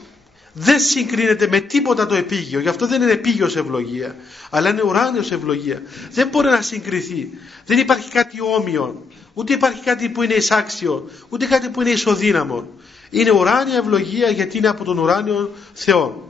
δεν συγκρίνεται με τίποτα το επίγειο γι' αυτό δεν είναι επίγειος ευλογία αλλά είναι ουράνιος ευλογία δεν μπορεί να συγκριθεί δεν υπάρχει κάτι όμοιο ούτε υπάρχει κάτι που είναι εισάξιο ούτε κάτι που είναι ισοδύναμο είναι ουράνια ευλογία γιατί είναι από τον ουράνιο Θεό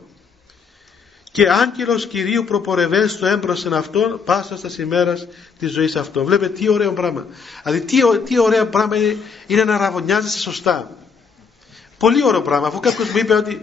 και άγγελος Κυρίου προπορευέ στο έμπροσεν αυτόν πάσα στα ημέρας της ζωής αυτών. Βλέπετε τι ωραίο πράγμα. Δηλαδή τι, τι ωραίο πράγμα είναι, είναι να ραβωνιάζεσαι σωστά. Πολύ ωραίο πράγμα. Αφού κάποιος μου είπε ότι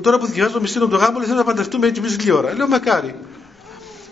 τώρα που διαβάζω το μυστήριο του γάμου, θέλω να παντρευτούμε έτσι μισή ώρα. Λέω μακάρι.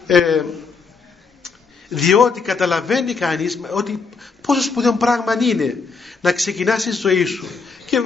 Ε, διότι καταλαβαίνει κανείς ότι πόσο σπουδαίο πράγμα είναι να ξεκινάς τη ζωή σου. Και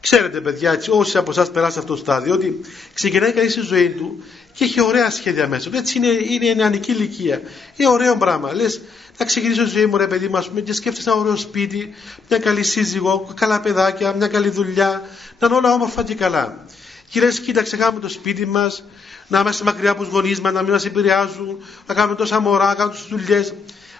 Ξέρετε, παιδιά, έτσι, όσοι από εσάς περάσετε αυτό το στάδιο, ότι ξεκινάει κανείς τη ζωή του και έχει ωραία σχέδια μέσα του. Έτσι είναι, είναι νεανική ηλικία. Είναι ωραίο πράγμα. Λες, να ξεκινήσω τη ζωή μου, ρε παιδί μου, και σκέφτεσαι ένα ωραίο σπίτι, μια καλή σύζυγο, καλά παιδάκια, μια καλή δουλειά, να είναι όλα όμορφα και καλά. Και λες, κοίταξε, κάνουμε το σπίτι μας, να είμαστε μακριά από τους γονείς μας, να μην μας επηρεάζουν, να κάνουμε τόσα μωρά, να κάνουμε τόσες δουλειές.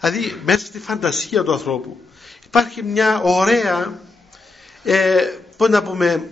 Δηλαδή, μέσα στη φαντασία του ανθρώπου υπάρχει μια ωραία ε, πώς να πούμε,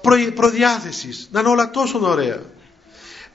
προ, προδιάθεσης, να είναι όλα τόσο ωραία.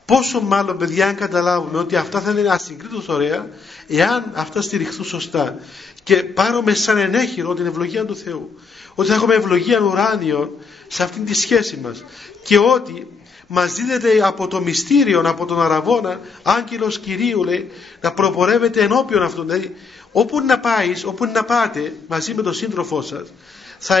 Πόσο μάλλον παιδιά αν καταλάβουμε ότι αυτά θα είναι ασυγκρίτως ωραία εάν αυτά στηριχθούν σωστά και πάρουμε σαν ενέχειρο την ευλογία του Θεού ότι θα έχουμε ευλογία ουράνιο σε αυτήν τη σχέση μας και ότι μας δίδεται από το μυστήριο, από τον Αραβόνα άγγελος Κυρίου λέει να προπορεύεται ενώπιον αυτόν. Δηλαδή όπου να πάεις, όπου να πάτε μαζί με τον σύντροφό σας θα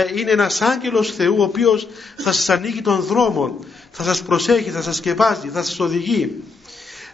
είναι ένας άγγελος Θεού ο οποίος θα σας ανοίγει τον δρόμο θα σας προσέχει, θα σας σκεπάζει, θα σας οδηγεί.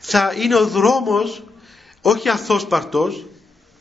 Θα είναι ο δρόμος όχι αθώς παρτός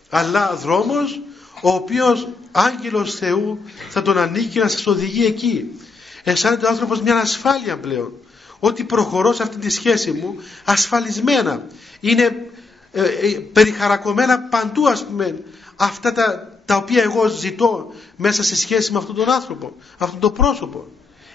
αλλά δρόμος ο οποίος άγγελος Θεού θα τον ανοίγει και να σας οδηγεί εκεί. Αισθάνεται ο άνθρωπος μια ασφάλεια πλέον ότι προχωρώ σε αυτή τη σχέση μου ασφαλισμένα είναι ε, ε, περιχαρακωμένα παντού ας πούμε αυτά τα, τα οποία εγώ ζητώ μέσα σε σχέση με αυτόν τον άνθρωπο, αυτόν τον πρόσωπο.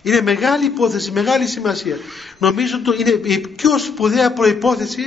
Είναι μεγάλη υπόθεση, μεγάλη σημασία. Νομίζω ότι είναι η πιο σπουδαία προϋπόθεση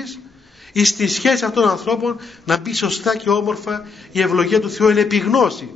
στη σχέση αυτών των ανθρώπων να μπει σωστά και όμορφα η ευλογία του Θεού είναι επιγνώση.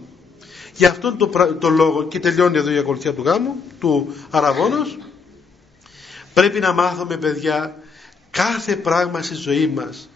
Γι' αυτόν τον το λόγο και τελειώνει εδώ η ακολουθία του γάμου, του Αραβόνος, πρέπει να μάθουμε παιδιά κάθε πράγμα στη ζωή μας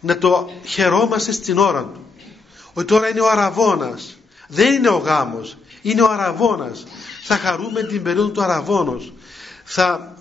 να το χαιρόμαστε στην ώρα του. Ότι τώρα είναι ο αραβώνας. Δεν είναι ο γάμος. Είναι ο αραβώνας. Θα χαρούμε την περίοδο του αραβώνος. Θα,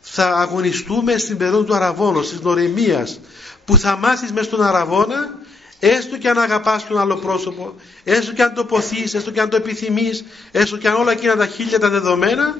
θα αγωνιστούμε στην περίοδο του αραβώνος της νορεμίας που θα μάθεις μέσα στον αραβώνα έστω και αν αγαπάς τον άλλο πρόσωπο έστω και αν το ποθείς, έστω και αν το επιθυμείς έστω και αν όλα εκείνα τα χίλια τα δεδομένα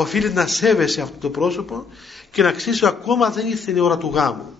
οφείλει να σέβεσαι αυτό το πρόσωπο και να ξέρεις ακόμα δεν ήρθε η ώρα του γάμου.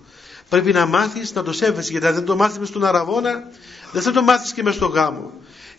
Πρέπει να μάθεις να το σέβεσαι γιατί αν δεν το μάθεις μες στον αραβώνα δεν θα το μάθεις και μες στον γάμο.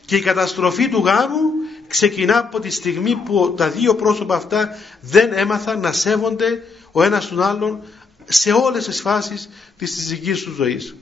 Και η καταστροφή του γάμου ξεκινά από τη στιγμή που τα δύο πρόσωπα αυτά δεν έμαθαν να σέβονται ο ένας τον άλλον σε όλες τις φάσεις της συζυγής τους ζωής.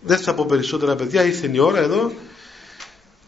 Δεν θα πω περισσότερα παιδιά, ήρθε η ώρα εδώ.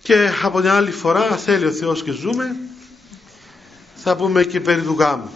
Και από την άλλη φορά θέλει ο Θεός και ζούμε θα πούμε και περί του γάμου.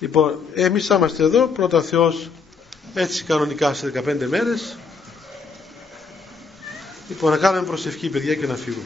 Λοιπόν, εμείς είμαστε εδώ, πρώτα Θεός έτσι κανονικά σε 15 μέρες. Λοιπόν, να κάνουμε προσευχή παιδιά και να φύγουμε.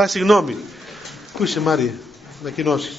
Α, συγγνώμη. Πού είσαι Μάρια, ανακοινώσεις.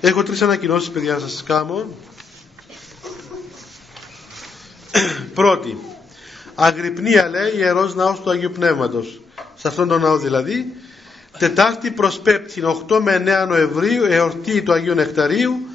Έχω τρεις ανακοινώσεις παιδιά να σας κάνω. Πρώτη, Αγρυπνία λέει ιερός ναός του Αγίου Πνεύματος. Σε αυτόν τον ναό δηλαδή. Τετάρτη προς Πέπτη, 8 με 9 Νοεμβρίου, εορτή του Αγίου Νεκταρίου.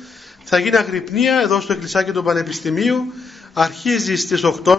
Θα γίνει αγρυπνία εδώ στο εκκλησάκι του Πανεπιστημίου. Αρχίζει στις 8.30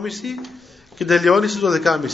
και τελειώνει στις 12.30.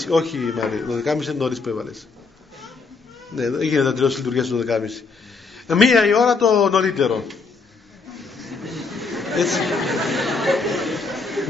Όχι Μαρία, 12.30 είναι νωρίς που έβαλες. Ναι, δεν γίνεται να τελειώσει η λειτουργία στις 12.30. Μία η ώρα το νωρίτερο. Έτσι.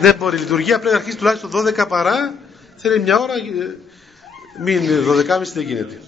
Δεν μπορεί. Η λειτουργία πρέπει να αρχίσει τουλάχιστον 12 παρά. Θέλει μια ώρα. Ε, μην 12.30 δεν γίνεται.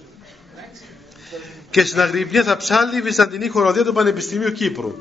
Και στην Αγρυπνία θα ψάλει η Βυζαντινή χοροδία του Πανεπιστημίου Κύπρου.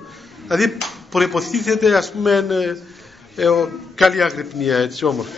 Δηλαδή προποθήθεται ας πούμε ε, ε, καλή Αγρυπνία έτσι όμορφη.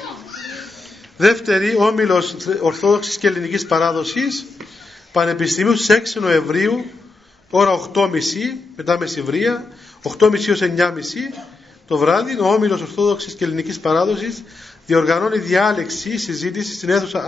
Δεύτερη, όμιλος Ορθόδοξης και Ελληνικής Παράδοσης Πανεπιστημίου στις 6 Νοεμβρίου ώρα 8.30 μετά μεσημβρία 8.30 έως 9.30 το βράδυ ο Όμιλος Ορθόδοξης και Ελληνικής Παράδοσης διοργανώνει διάλεξη συζήτηση στην αίθουσα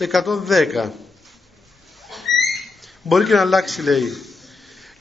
Α110. Μπορεί και να αλλάξει λέει.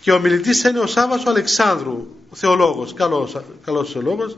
Και ο μιλητής είναι ο Σάββας ο Αλεξάνδρου, ο θεολόγος, καλός, καλός θεολόγος.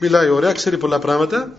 Μιλάει ωραία, ξέρει πολλά πράγματα.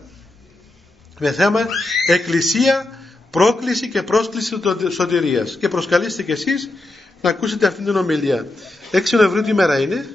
Με θέμα Εκκλησία, πρόκληση και πρόσκληση σωτηρίας. Και προσκαλείστε κι εσείς να ακούσετε αυτήν την ομιλία. 6 Νοεμβρίου τι μέρα είναι;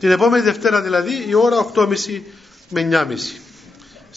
Την επόμενη Δευτέρα δηλαδή η ώρα 8.30 με 9.30.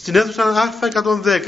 Στην αίθουσα Α110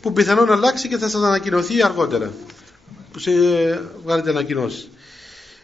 που πιθανόν να αλλάξει και θα σας ανακοινωθεί αργότερα. Που σε βγάλετε ανακοινώσεις.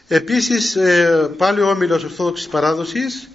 Επίσης ε, πάλι ο Όμιλος Ορθόδοξης Παράδοσης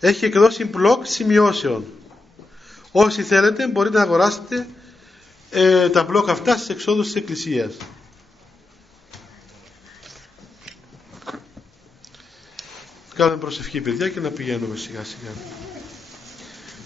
έχει εκδώσει μπλοκ σημειώσεων. Όσοι θέλετε μπορείτε να αγοράσετε ε, τα μπλοκ αυτά στις εξόδους της Εκκλησίας. Κάνουμε προσευχή παιδιά και να πηγαίνουμε σιγά σιγά.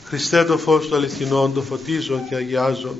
Χριστέ το φως του αληθινών, το φωτίζω και αγιάζω.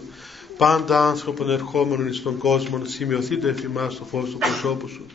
Πάντα άνθρωπον ερχόμενον εις τον κόσμο, σημειωθεί το εφημάς το φως του προσώπου σου.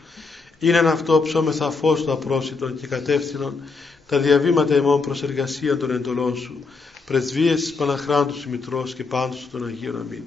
Είναι ένα αυτό ψώμεθα φως του απρόσιτον και κατεύθυνον τα διαβήματα εμών προς εργασία των εντολών σου. Πρεσβείες της Παναχράντου σου Μητρός και πάντως των Αγίων Αμήν.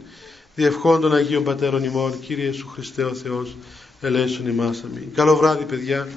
Διευχών των Αγίων Πατέρων ημών, Κύριε Σου Χριστέ ο Θεός, ελέησον ημάς αμήν. Καλό βράδυ παιδιά,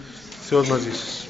Θεός μαζί σας.